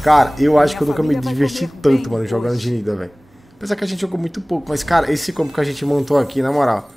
Cara, eu acho que eu nunca me diverti tanto, mano, jogando de Nida, velho. Apesar que a gente jogou muito pouco. Mas, cara, esse combo que a gente montou aqui, na moral.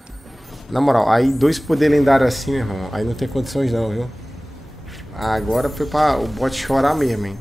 Na moral, aí dois poder lendários assim, meu irmão. Aí não tem condições não, viu? Agora foi pra o bot chorar mesmo, hein?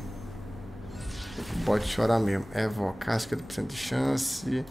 O bot chorar mesmo. É, vó, casca 50% de chance.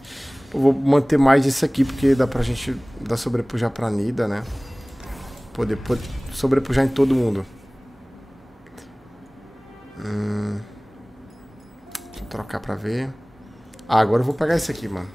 Eu vou manter mais isso aqui, porque dá pra gente dar sobrepujar pra Nida, né? Poder, poder sobrepujar em todo mundo. Hum. Deixa eu trocar pra ver. Ah, agora eu vou pegar esse aqui, mano.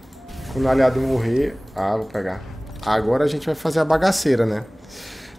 Quando o aliado morrer... Ah, vou pegar. Agora a gente vai fazer a bagaceira, né?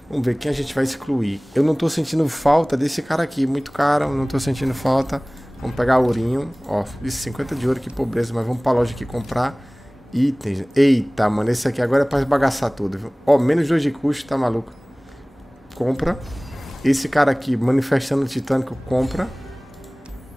Vamos ver quem a gente vai excluir. Eu não tô sentindo falta desse cara aqui. Muito caro, não tô sentindo falta. Vamos pegar ourinho. Ó, isso, 50 de ouro, que pobreza. Mas vamos pra loja aqui comprar itens. Eita, mano, esse aqui agora é pra esbagaçar tudo, viu? Ó, menos 2 de custo, tá maluco? Compra. Esse cara aqui, manifestando o titânico, compra.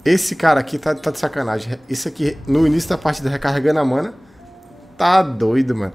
Esse cara aqui tá, tá de sacanagem. Esse aqui, no início da partida, recarregando a mana. Tá doido, mano.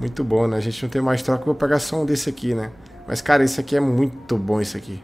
Muito bom, né? A gente não tem mais troca. Eu vou pegar só um desse aqui, né? Mas, cara, esse aqui é muito bom, esse aqui.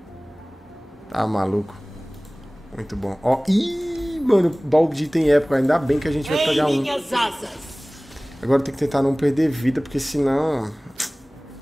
Tá maluco. Muito bom. Ó, ih, mano, baú de item épico. Ainda bem que a gente vai pegar um. Agora tem que tentar não perder vida, porque senão...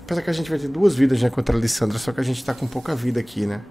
Apesar que a gente vai ter duas vidas, né, contra a Alessandra. Só que a gente tá com pouca vida aqui, né?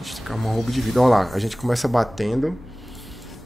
A gente tá com uma roubo de vida. Olha lá, a gente começa batendo.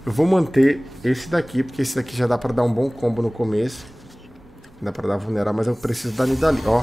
Eu vou manter esse daqui, porque esse daqui já dá pra dar um bom combo no começo. Dá pra dar vulnerar, mas eu preciso da Nidali. Ó,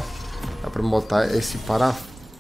dá pra botar esse para...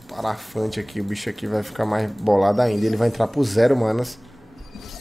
parafante aqui. O bicho aqui vai ficar mais bolado ainda. Ele vai entrar pro zero, manas.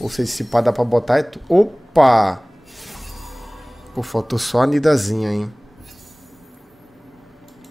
Ou seja, se pá dá pra botar... É. Opa! Pô, faltou só a Nidazinha, hein?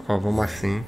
Ó, vamos assim.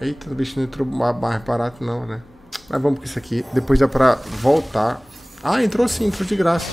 Eita, o bicho não entrou ma- mais barato não, né? Mas vamos com isso aqui. Depois dá pra voltar. Ah, entrou sim, entrou de graça.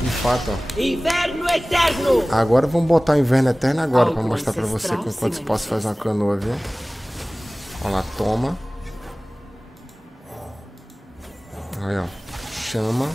De fato, ó. Inverno eterno. Agora vamos botar o inverno eterno agora pra Algo mostrar pra você com quantos posso fazer uma canoa, viu? Olha lá, toma. Aí, ó. Chama.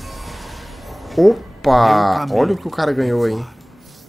Opa! Olha o que o cara ganhou, hein?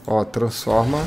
Ó, transforma.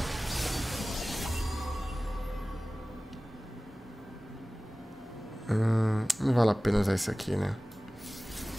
Hum, não vale a pena usar isso aqui, né?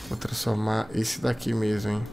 Vou transformar esse daqui mesmo, hein?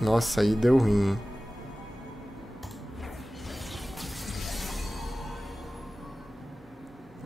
Nossa, aí deu ruim.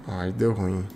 Aí deu ruim.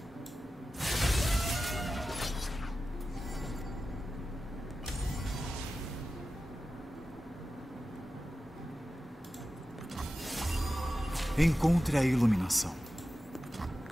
Encontre a iluminação.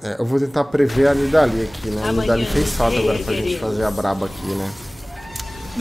É, eu vou tentar prever a Nidali aqui, né? A Nidali fez salto agora pra gente fazer a braba aqui, né?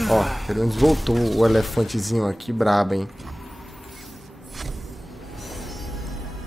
Ó, pelo menos voltou o elefantezinho aqui, braba, hein?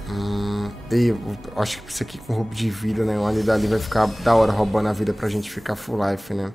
Hum, e eu acho que isso aqui com roubo de vida, né? O Nidali vai ficar da hora roubando a vida pra gente ficar full life, né?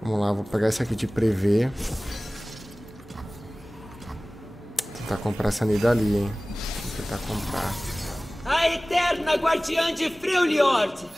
Vamos lá, vou pegar esse aqui de prever. Tentar comprar essa Nidali, hein? Tentar comprar. A eterna guardiã de Freljord.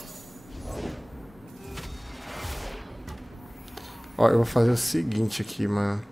Ó, eu vou fazer o seguinte aqui, mano.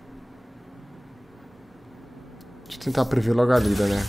Deixa eu tentar prever logo a lida, né?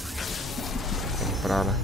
Comprar ela.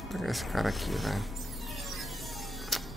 Vou pegar esse cara aqui, velho.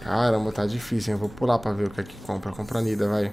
Caramba, tá difícil, hein? Eu vou pular pra ver o que é que compra. Compra a Nida, vai.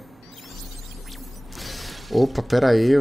Opa, pera aí.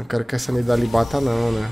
Não quero que essa Nida ali bata não, né?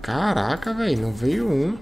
Caraca, velho, não veio um.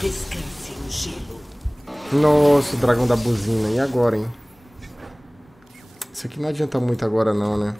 Descanse no gelo. Nossa, o dragão da buzina. E agora, hein? Isso aqui não adianta muito agora não, né?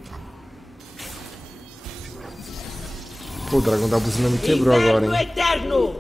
Pô, o dragão da buzina me quebrou agora, hein? Eterno!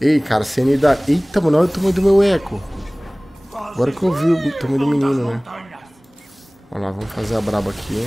Ei, cara, da... Eita, mano, olha o tamanho do meu eco. Agora que eu vi o tamanho do menino, né? Vamos lá, vamos fazer a braba aqui?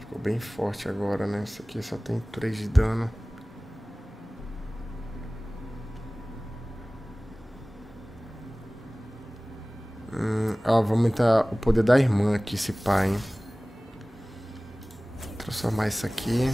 Ficou bem forte agora, né? Isso aqui só tem 3 de dano. Hum, ó, vamos aumentar o poder da irmã aqui, esse pai, hein? Transformar isso aqui.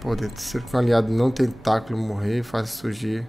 Poder ser que um aliado não tentáculo morrer faz surgir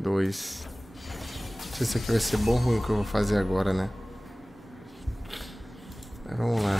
dois. Não sei se isso aqui vai ser bom ou ruim o que eu vou fazer agora, né? Mas vamos lá.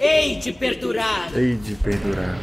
Hei de perdurar! Hei de perdurar.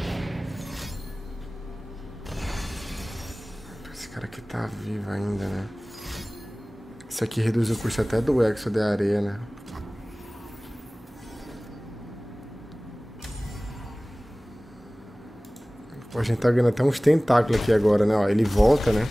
Esse cara aqui tá vivo ainda, né? Isso aqui reduz o custo até do Exo de areia, né? Pô, a gente tá vendo até uns tentáculos aqui agora, né? Ó, ele volta, né?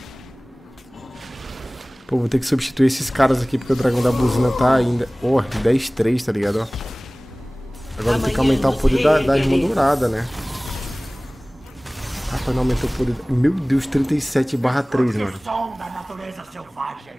Pô, vou ter que substituir esses caras aqui porque o dragão da buzina tá ainda... Ó, oh, 10-3, tá ligado? Ó. Agora tem que aumentar o poder da, da irmã dourada, né? Rapaz, não aumentou o poder... Meu Deus, 37 barra 3, mano. Som da natureza selvagem.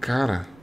Cara.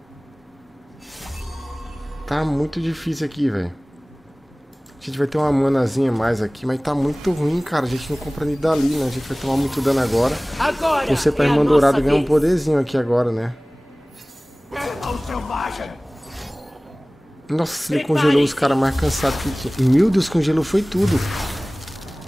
Tá muito difícil aqui, velho. A gente vai ter uma manazinha mais aqui, mas tá muito ruim, cara. A gente não compra nem dali, né? A gente vai tomar muito dano agora. Agora! Você pra é irmã dourada ganhar um poderzinho aqui agora, né? Nossa, ele congelou os caras mais cansados que tinha. Meu Deus, congelou foi tudo.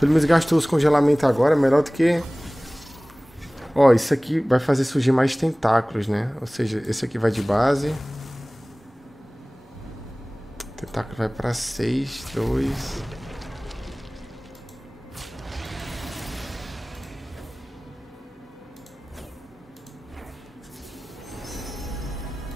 Pelo menos gastou os congelamentos agora, melhor do que... Ó, isso aqui vai fazer surgir mais tentáculos, né? Ou seja, esse aqui vai de base. Tentáculo vai pra 6, 2...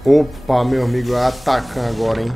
Opa, meu amigo, é Atacan agora, hein?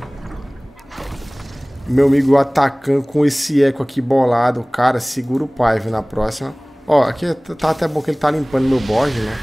Meu amigo Atacan com esse eco aqui bolado. Cara, segura o pai, viu, na próxima. Ó, aqui tá até bom que ele tá limpando meu bode, né?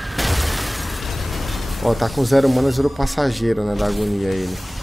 Ó, tá com zero mana, zero passageiro, né, da agonia ele.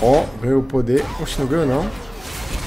Ó, ganhou o poder. Oxe, não ganhou não.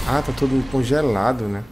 Ah, tá todo congelado, né?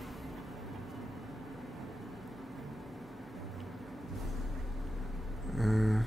Hum.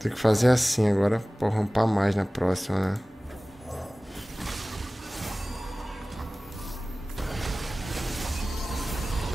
Tem que fazer assim agora pra rampar mais na próxima, né?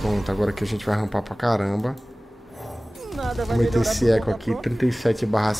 Pronto, agora que a gente vai rampar pra caramba. Nada vai esse eco aqui, própria. 37 barra,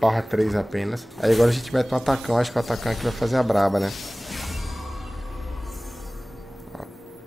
barra 3 apenas. Aí agora a gente mete um atacão, acho que o atacão aqui vai fazer a braba, né?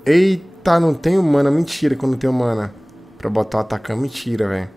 Eita, não tenho mana, mentira que eu não tenho mana. Pra botar o atacão, mentira, velho.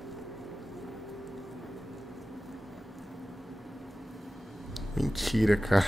Mentira, cara.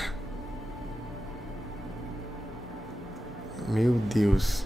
Meu Deus.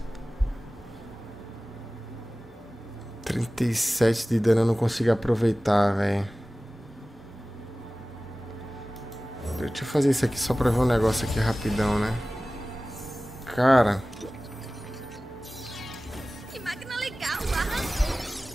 37 de dano eu não consigo aproveitar, velho. Deixa eu fazer isso aqui só pra ver um negócio aqui rapidão, né? Cara, Que máquina legal.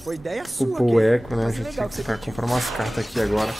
Foi ideia sua. upou o eco, né? A gente tem que tentar comprar umas cartas aqui agora.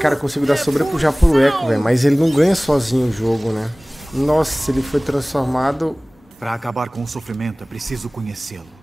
Cara, eu consigo dar é sobrepujar pro eco, velho. Mas ele não ganha sozinho o jogo, né? Nossa, ele foi transformado. Para acabar com o sofrimento, é preciso conhecê-lo.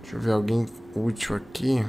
Deixa eu ver alguém útil aqui.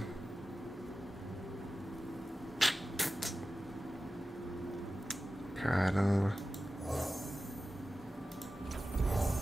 Caramba.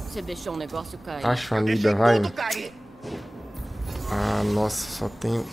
Você deixou um negócio cair. Acho a Nida, vai. Ah, nossa, só tenho.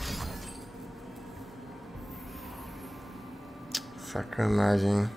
Sacanagem, hein?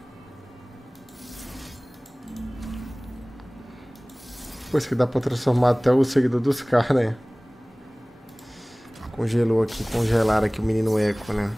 Pô, isso aqui dá pra transformar até o seguidor dos caras, né? Congelou aqui, congelaram aqui o menino Eco, né?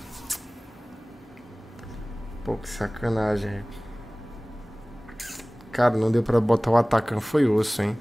Pô, que sacanagem. Cara, não deu pra botar o atacante, foi osso, hein?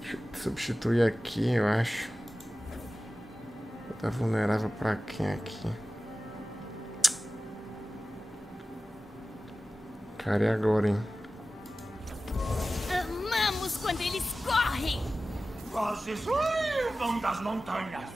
Deixa eu substituir aqui, eu acho. Tá vulnerável pra quem aqui? Cara, e agora, hein? Vozes uivam das montanhas.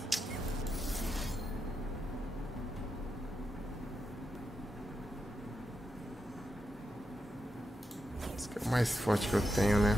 Esse aqui é o mais forte que eu tenho, né?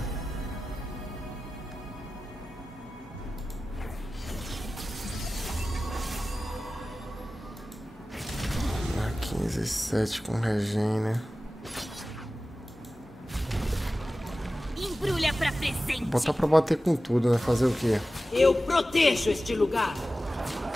Dá 15 e 7 com regen, né? Botar pra bater com tudo, né? Fazer o quê? Eu protejo este lugar.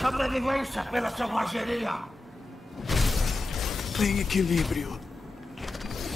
Sobrevivência pela selvageria. Tem equilíbrio.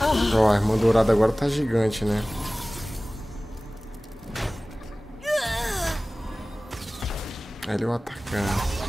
Ó, a irmã dourada agora tá gigante, né? Ele é o atacante.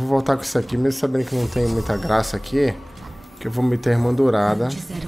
Vou voltar com isso aqui, mesmo sabendo que não tem muita graça aqui. Que eu vou meter a irmã dourada. É.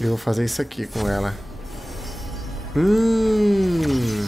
E eu vou fazer isso aqui com ela. Hum.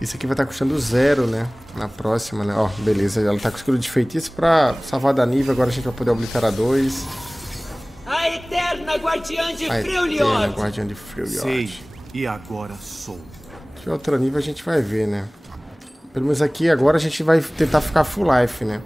Isso aqui vai estar custando zero, né? Na próxima, né? Ó, beleza. Ela tá com escudo de feitiço pra salvar da nível. Agora a gente vai poder obliterar dois. A eterna guardiã de A Freljord! eterna guardiã de Freljord. Sei. E agora sou. Que outra nível a gente vai ver, né? Pelo menos aqui agora a gente vai tentar ficar full life, né?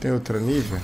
Tem outra nível?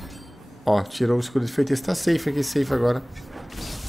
Ó, tirou o escudo de feitiço. Tá safe aqui, safe agora.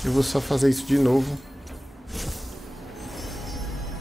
Eu vou só fazer isso de novo.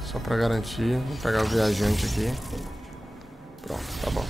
Só pra garantir. Vou pegar o viajante aqui. Pronto, tá bom.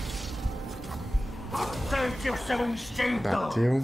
Sente o seu instinto. Bateu.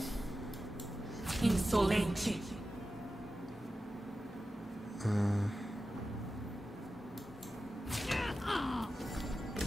Insolente.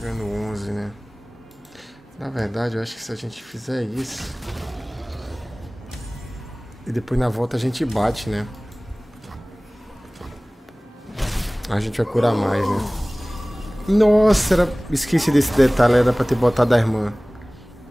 Pegando 11, né? Na verdade, eu acho que se a gente fizer isso... E depois na volta a gente bate, né? A gente vai curar mais, né? Nossa, era... esqueci desse detalhe, era pra ter botado a irmã.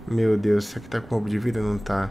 Meu Deus, isso aqui tá com roubo de vida? Não tá.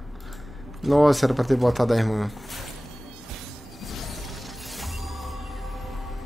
Nossa, era pra ter botado a irmã.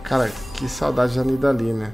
Cara, que saudade da Nidali, né?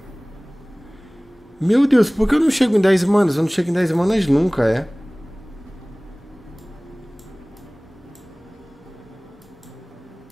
Meu Deus, por que eu não chego em 10 manas? Eu não chego em 10 manas nunca, é?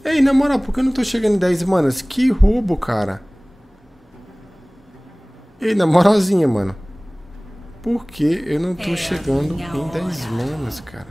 Ei, na moral, por que eu não tô chegando em 10 manas? Que roubo, cara. Ei, na moralzinha, mano. Por que eu não tô É chegando em 10 hora. manas, cara?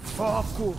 Foco.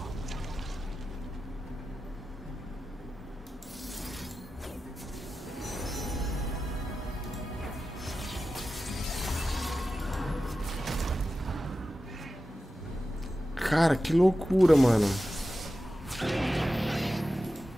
Cara, que loucura, mano.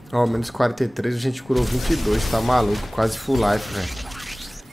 Ó, menos 43, a gente curou 22, tá maluco, quase full life, velho.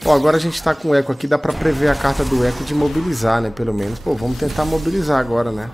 Ó, agora a gente tá com o eco aqui, dá pra prever a carta do eco de mobilizar, né, pelo menos. Pô, vamos tentar mobilizar agora, né.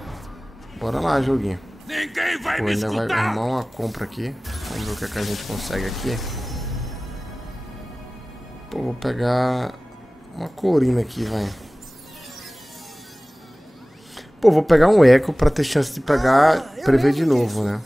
Bora lá, joguinho. Ninguém vai Pô, ainda vai arrumar uma compra aqui. Vamos ver o que, é que a gente consegue aqui. Pô, vou pegar uma corina aqui, vai. Pô, vou pegar um eco pra ter chance de pegar, prever de novo, né?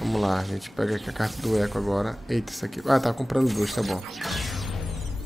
Vamos lá, gente pega aqui a carta do eco agora. Eita, isso aqui. Ah, tá comprando duas, tá bom.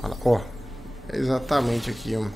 Olha lá, ó. Exatamente aqui, ó.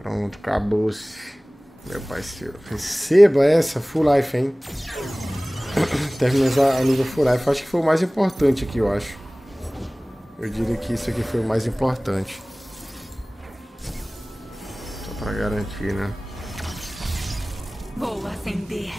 Pronto, acabou-se. Meu parceiro. Receba essa full life, hein? Terminamos a, a nível full life. Acho que foi o mais importante aqui, eu acho. Eu diria que isso aqui foi o mais importante. Só pra garantir, né? Vou acender.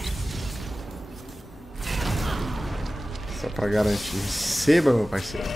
Só pra garantir. Receba, meu parceiro.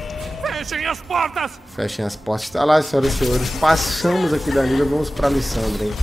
Fechem as portas. Fechem as portas. Tá lá, senhoras e senhores. Passamos aqui da nível. Vamos pra Lissandra, hein?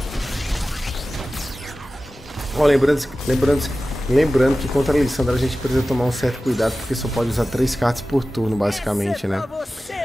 Ó, lembrando, lembrando, lembrando que contra a Lissandra a gente precisa tomar um certo cuidado, porque só pode usar três cartas por turno, basicamente, né?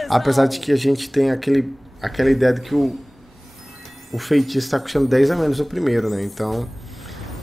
Apesar de que a gente tem aquele, aquela ideia de que o, o feitiço tá custando 10 a menos o primeiro, né? Então,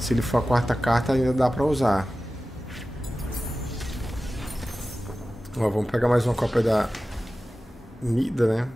se ele for a quarta carta, ainda dá pra usar. Ó, vamos pegar mais uma cópia da Nida, né?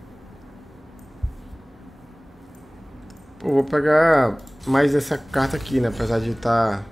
Pô, vou pegar mais essa carta aqui, né? Apesar de estar... Tá...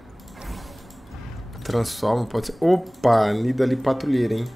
Transforma, pode ser... Opa, Nidali Patrulheira, hein?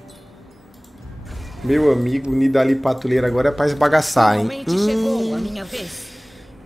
Meu amigo, Nidali Patrulheira agora é pra esbagaçar, hein? Finalmente chegou a minha vez.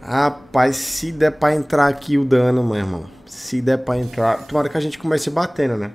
Rapaz, se der pra entrar aqui o dano, meu irmão. Se der pra entrar... Tomara que a gente comece batendo, né?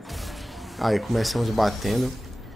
Aí, começamos batendo.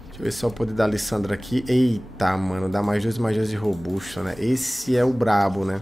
Deixa eu ver só o poder da Alessandra aqui. Eita, mano. Dá mais dois, dois de robusto, né? Esse é o brabo, né?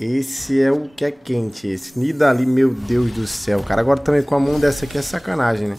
Esse é o que é quente, esse. Nidali, meu Deus do céu, cara. Agora também com a mão dessa aqui é sacanagem, né?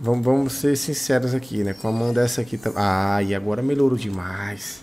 Vamos, vamos ser sinceros aqui, né? Com a mão dessa aqui também. Ah, e agora melhorou demais.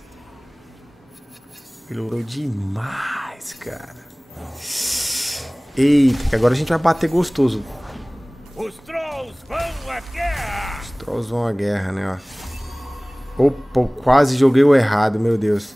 Melhorou demais, cara. Eita, que agora a gente vai bater gostoso. Os Trolls vão à guerra! Os Trolls vão à guerra, né, ó. Opa, quase joguei o errado, meu Deus.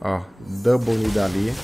Ó, double Nidali.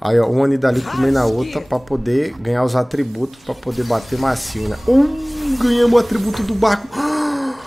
Aí, ó, uma Nidali comendo a outra pra poder ganhar os atributos, pra poder bater macio, né? Uh, ganhamos o atributo do barco.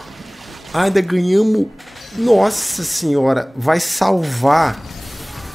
ainda ganhamos... Nossa senhora, vai salvar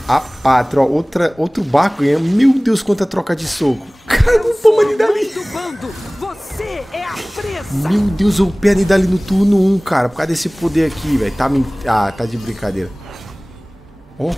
a pátria. Ó, outra, outro barco ganhamos. Meu Deus, quanta troca de soco. Caramba, uma Nidali. Você é a presa. Meu Deus, eu upei a Nidali no turno 1, cara. Por causa desse poder aqui, velho. Tá, ah, tá de brincadeira. Ó, oh,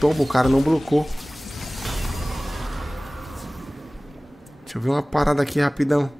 toma, o cara não blocou. Deixa eu ver uma parada aqui rapidão.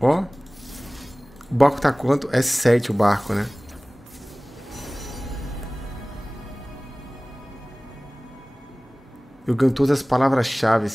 Ó. O barco tá quanto? É 7 o barco, né? Eu ganho todas as palavras-chave.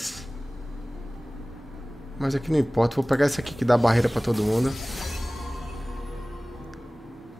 Mas aqui não importa. Vou pegar essa aqui que dá barreira pra todo mundo.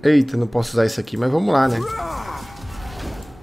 Eita, não posso usar isso aqui. Mas vamos lá, né?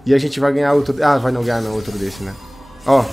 E a gente vai ganhar outro... Ah, vai não ganhar não, outro desse, né? Ó,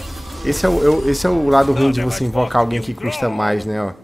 esse é o, esse é o lado ruim de você invocar alguém que custa mais, né, ó.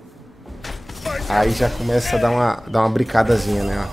Aí já começa a dar uma, dar uma bricadazinha, né.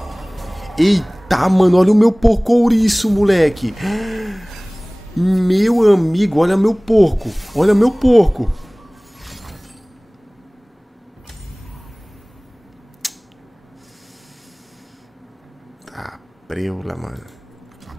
Eita, mano, olha o meu porco ouriço, moleque. Meu amigo, olha meu porco. Olha meu porco. Tá, preula, mano.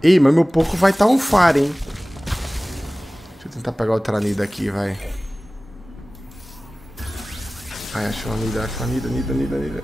Ei, mas meu porco vai estar tá um faro, hein. Deixa eu tentar pegar outra nida aqui, vai. Ai, achou a nida, achou a nida, nida, nida, nida.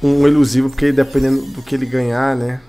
Um elusivo, porque dependendo do que ele ganhar, né?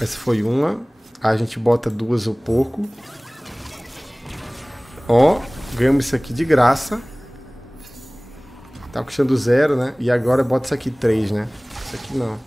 Essa foi uma. A gente bota duas o porco. Ó, ganhamos isso aqui de graça. Tá custando zero, né? E agora bota isso aqui três, né? Isso aqui não.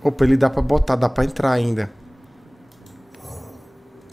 Opa, ele dá pra botar, dá pra entrar ainda.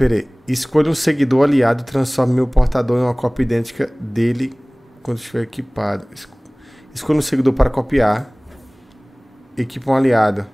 Pera aí. Escolha um seguidor aliado e transforme meu portador em uma cópia idêntica dele quando estiver equipado. Escolha um seguidor para copiar. Equipa um aliado.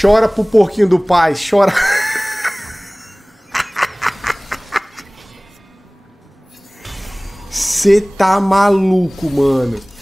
chora pro porquinho do pai, chora. Você tá maluco, mano.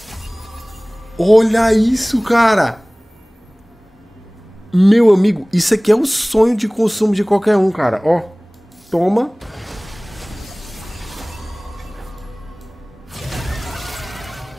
Olha isso, cara. Meu amigo, isso aqui é o sonho de consumo de qualquer um, cara. Ó, toma.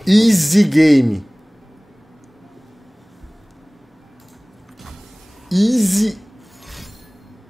Easy game. Easy.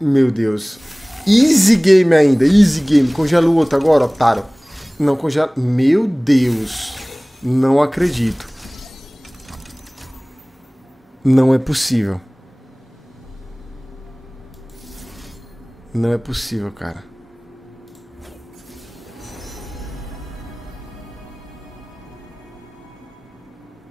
Meu Deus. Easy game ainda. Easy game. Congela o outro agora, otário. Não congela. Meu Deus. Não acredito. Não é possível. Não é possível, cara.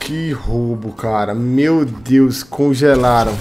Que roubo, cara. Meu Deus, congelaram.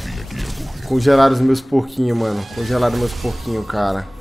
Congelaram os meus porquinhos, mano. Congelaram meus porquinhos, cara.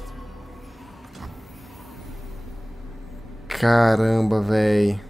Caramba, velho.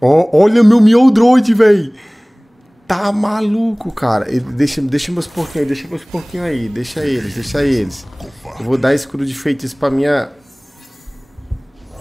Oh, olha meu Mioldroid, velho. Tá maluco, cara. Deixa, deixa meus porquinhos aí, deixa meus porquinhos aí. Deixa eles, deixa eles. Eu vou dar escudo de feitiço pra minha...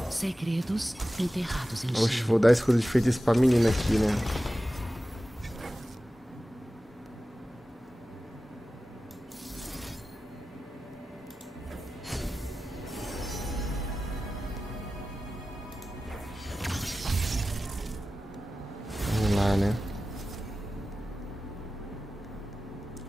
Segredos enterrados em Oxe, vou dar escudo de feitiço pra menina aqui, né?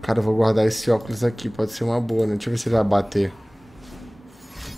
Cara, eu vou guardar esse óculos aqui, pode ser uma boa, né? Deixa eu ver se ele vai bater.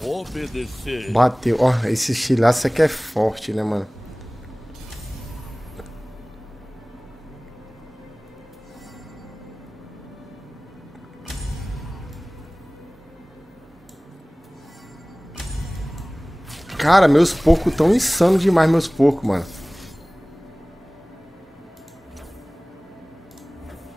Obedecer. Bateu. Ó, esse estilaço aqui é forte, né, mano? Cara, meus porcos tão insanos demais, meus porcos, mano.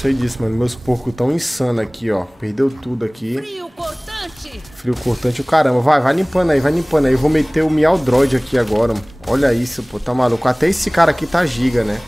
Sei disso, mano. Meus porcos tão insanos aqui, ó. Perdeu tudo aqui. Frio cortante! Frio cortante o caramba. Vai, vai limpando aí, vai limpando aí. Eu vou meter o Miau Droid aqui agora, mano. Olha isso, pô. Tá maluco. Até esse cara aqui tá giga, né?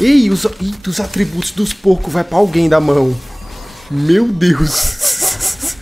Ei, os, eita, os atributos dos porcos vai pra alguém da mão. Meu Deus.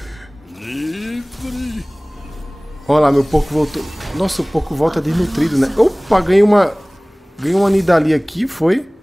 Livre. Olha lá, meu porco voltou. Nossa, o porco volta desnutrido, né? Opa, ganhei uma... Ganhei uma Nidalee aqui, foi?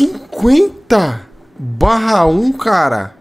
50 barra 1, cara.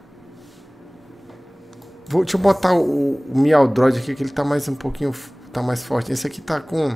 Vou, deixa eu botar o, o Miau Droid aqui, que ele tá mais um pouquinho... Tá mais forte. Esse aqui tá com...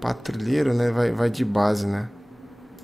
Patrulheiro, né? Vai, vai de base, né?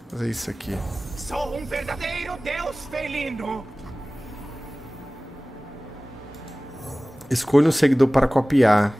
Fazer isso aqui. Sou um verdadeiro deus felino. Escolha um seguidor para copiar.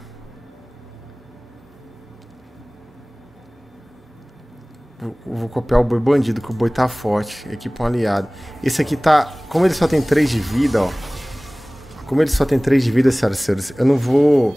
Vou, copiar o boi bandido, que o boi tá forte. Equipa um aliado. Esse aqui tá. Como ele só tem 3 de vida, ó. Como ele só tem 3 de vida, senhoras e senhores, eu não vou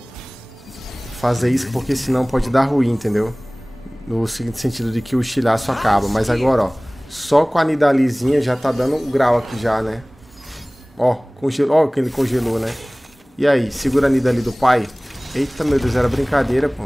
fazer isso porque senão pode dar ruim, entendeu? No seguinte sentido de que o estilhaço acaba. Mas agora, ó. Só com a nidalizinha já tá dando um grau aqui já, né? Ó, congelou. Ó, que ele congelou, né? E aí, segura a nida ali do pai. Eita, meu Deus, era brincadeira, pô.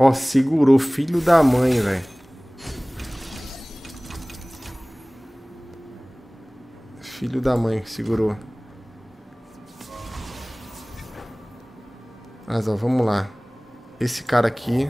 Ó, segurou, filho da mãe, velho. Filho da mãe, segurou. Mas, ó, vamos lá. Esse cara aqui...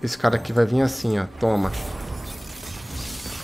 Esse cara aqui vai vir assim, ó. Toma.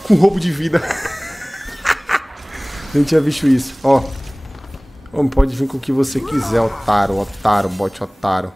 Com roubo de vida. Nem tinha visto isso. Ó. Homem, pode vir com o que você quiser, otário, otário, bote otário.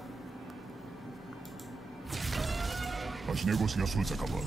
As negociações acabaram.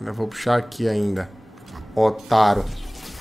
Eu vou puxar aqui ainda. Otário.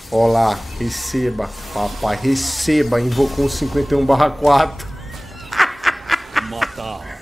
Olá, receba, papai, receba. Invocou um 51 barra 4. Matar.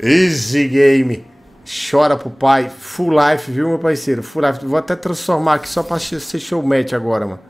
Easy game. Chora pro pai. Full life, viu, meu parceiro? Full life. Vou até transformar aqui só pra ser showmatch agora, mano.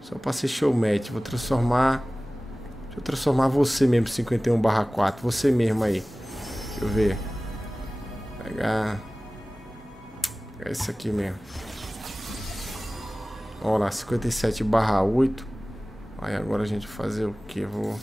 Só pra ser showmatch. Vou transformar... Deixa eu transformar você mesmo, 51 barra 4. Você mesmo aí. Deixa eu ver. Pegar... Pegar esse aqui mesmo. Olha lá, 57 barra 8. Aí agora a gente fazer o que? Vou...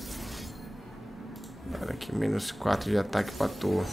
Dar aqui menos 4 de ataque pra toa.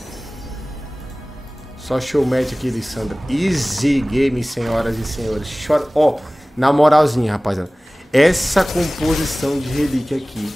Só showmatch aqui, Lissandra. Easy game, senhoras e senhores. Ó, na moralzinha, rapaziada. Essa composição de relíquia aqui,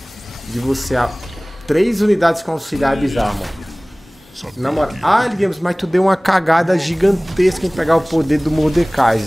de você a três unidades com auxiliar é bizarro, mano. Na moral. Ah, Games, mas tu deu uma cagada gigantesca em pegar o poder do Mordecai.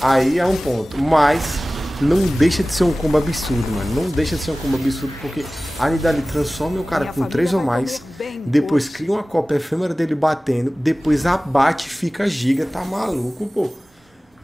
Aí é um ponto. Mas não deixa de ser um combo absurdo, mano. Não deixa de ser um combo absurdo, porque a Nidali transforma o cara Minha com três ou mais, depois hoje. cria uma cópia efêmera dele batendo, depois abate e fica giga. Tá maluco, pô.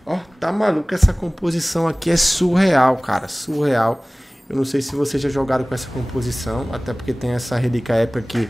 Ó, tá maluco. Essa composição aqui é surreal, cara. Surreal. Eu não sei se vocês já jogaram com essa composição, até porque tem essa relíquia épica que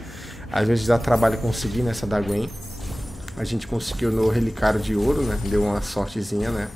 às vezes dá trabalho conseguir nessa da Gwen. A gente conseguiu no Relicário de Ouro, né? Deu uma sortezinha, né?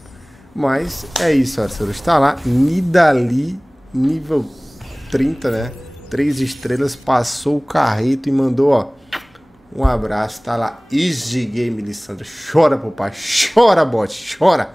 Mas é isso, Arceus. Está lá, Nidali, nível 30, né? três estrelas, passou o carreto e mandou, ó. Um abraço, tá lá. Easy Game, Lissandra. Chora, papai. Chora, bot. Chora.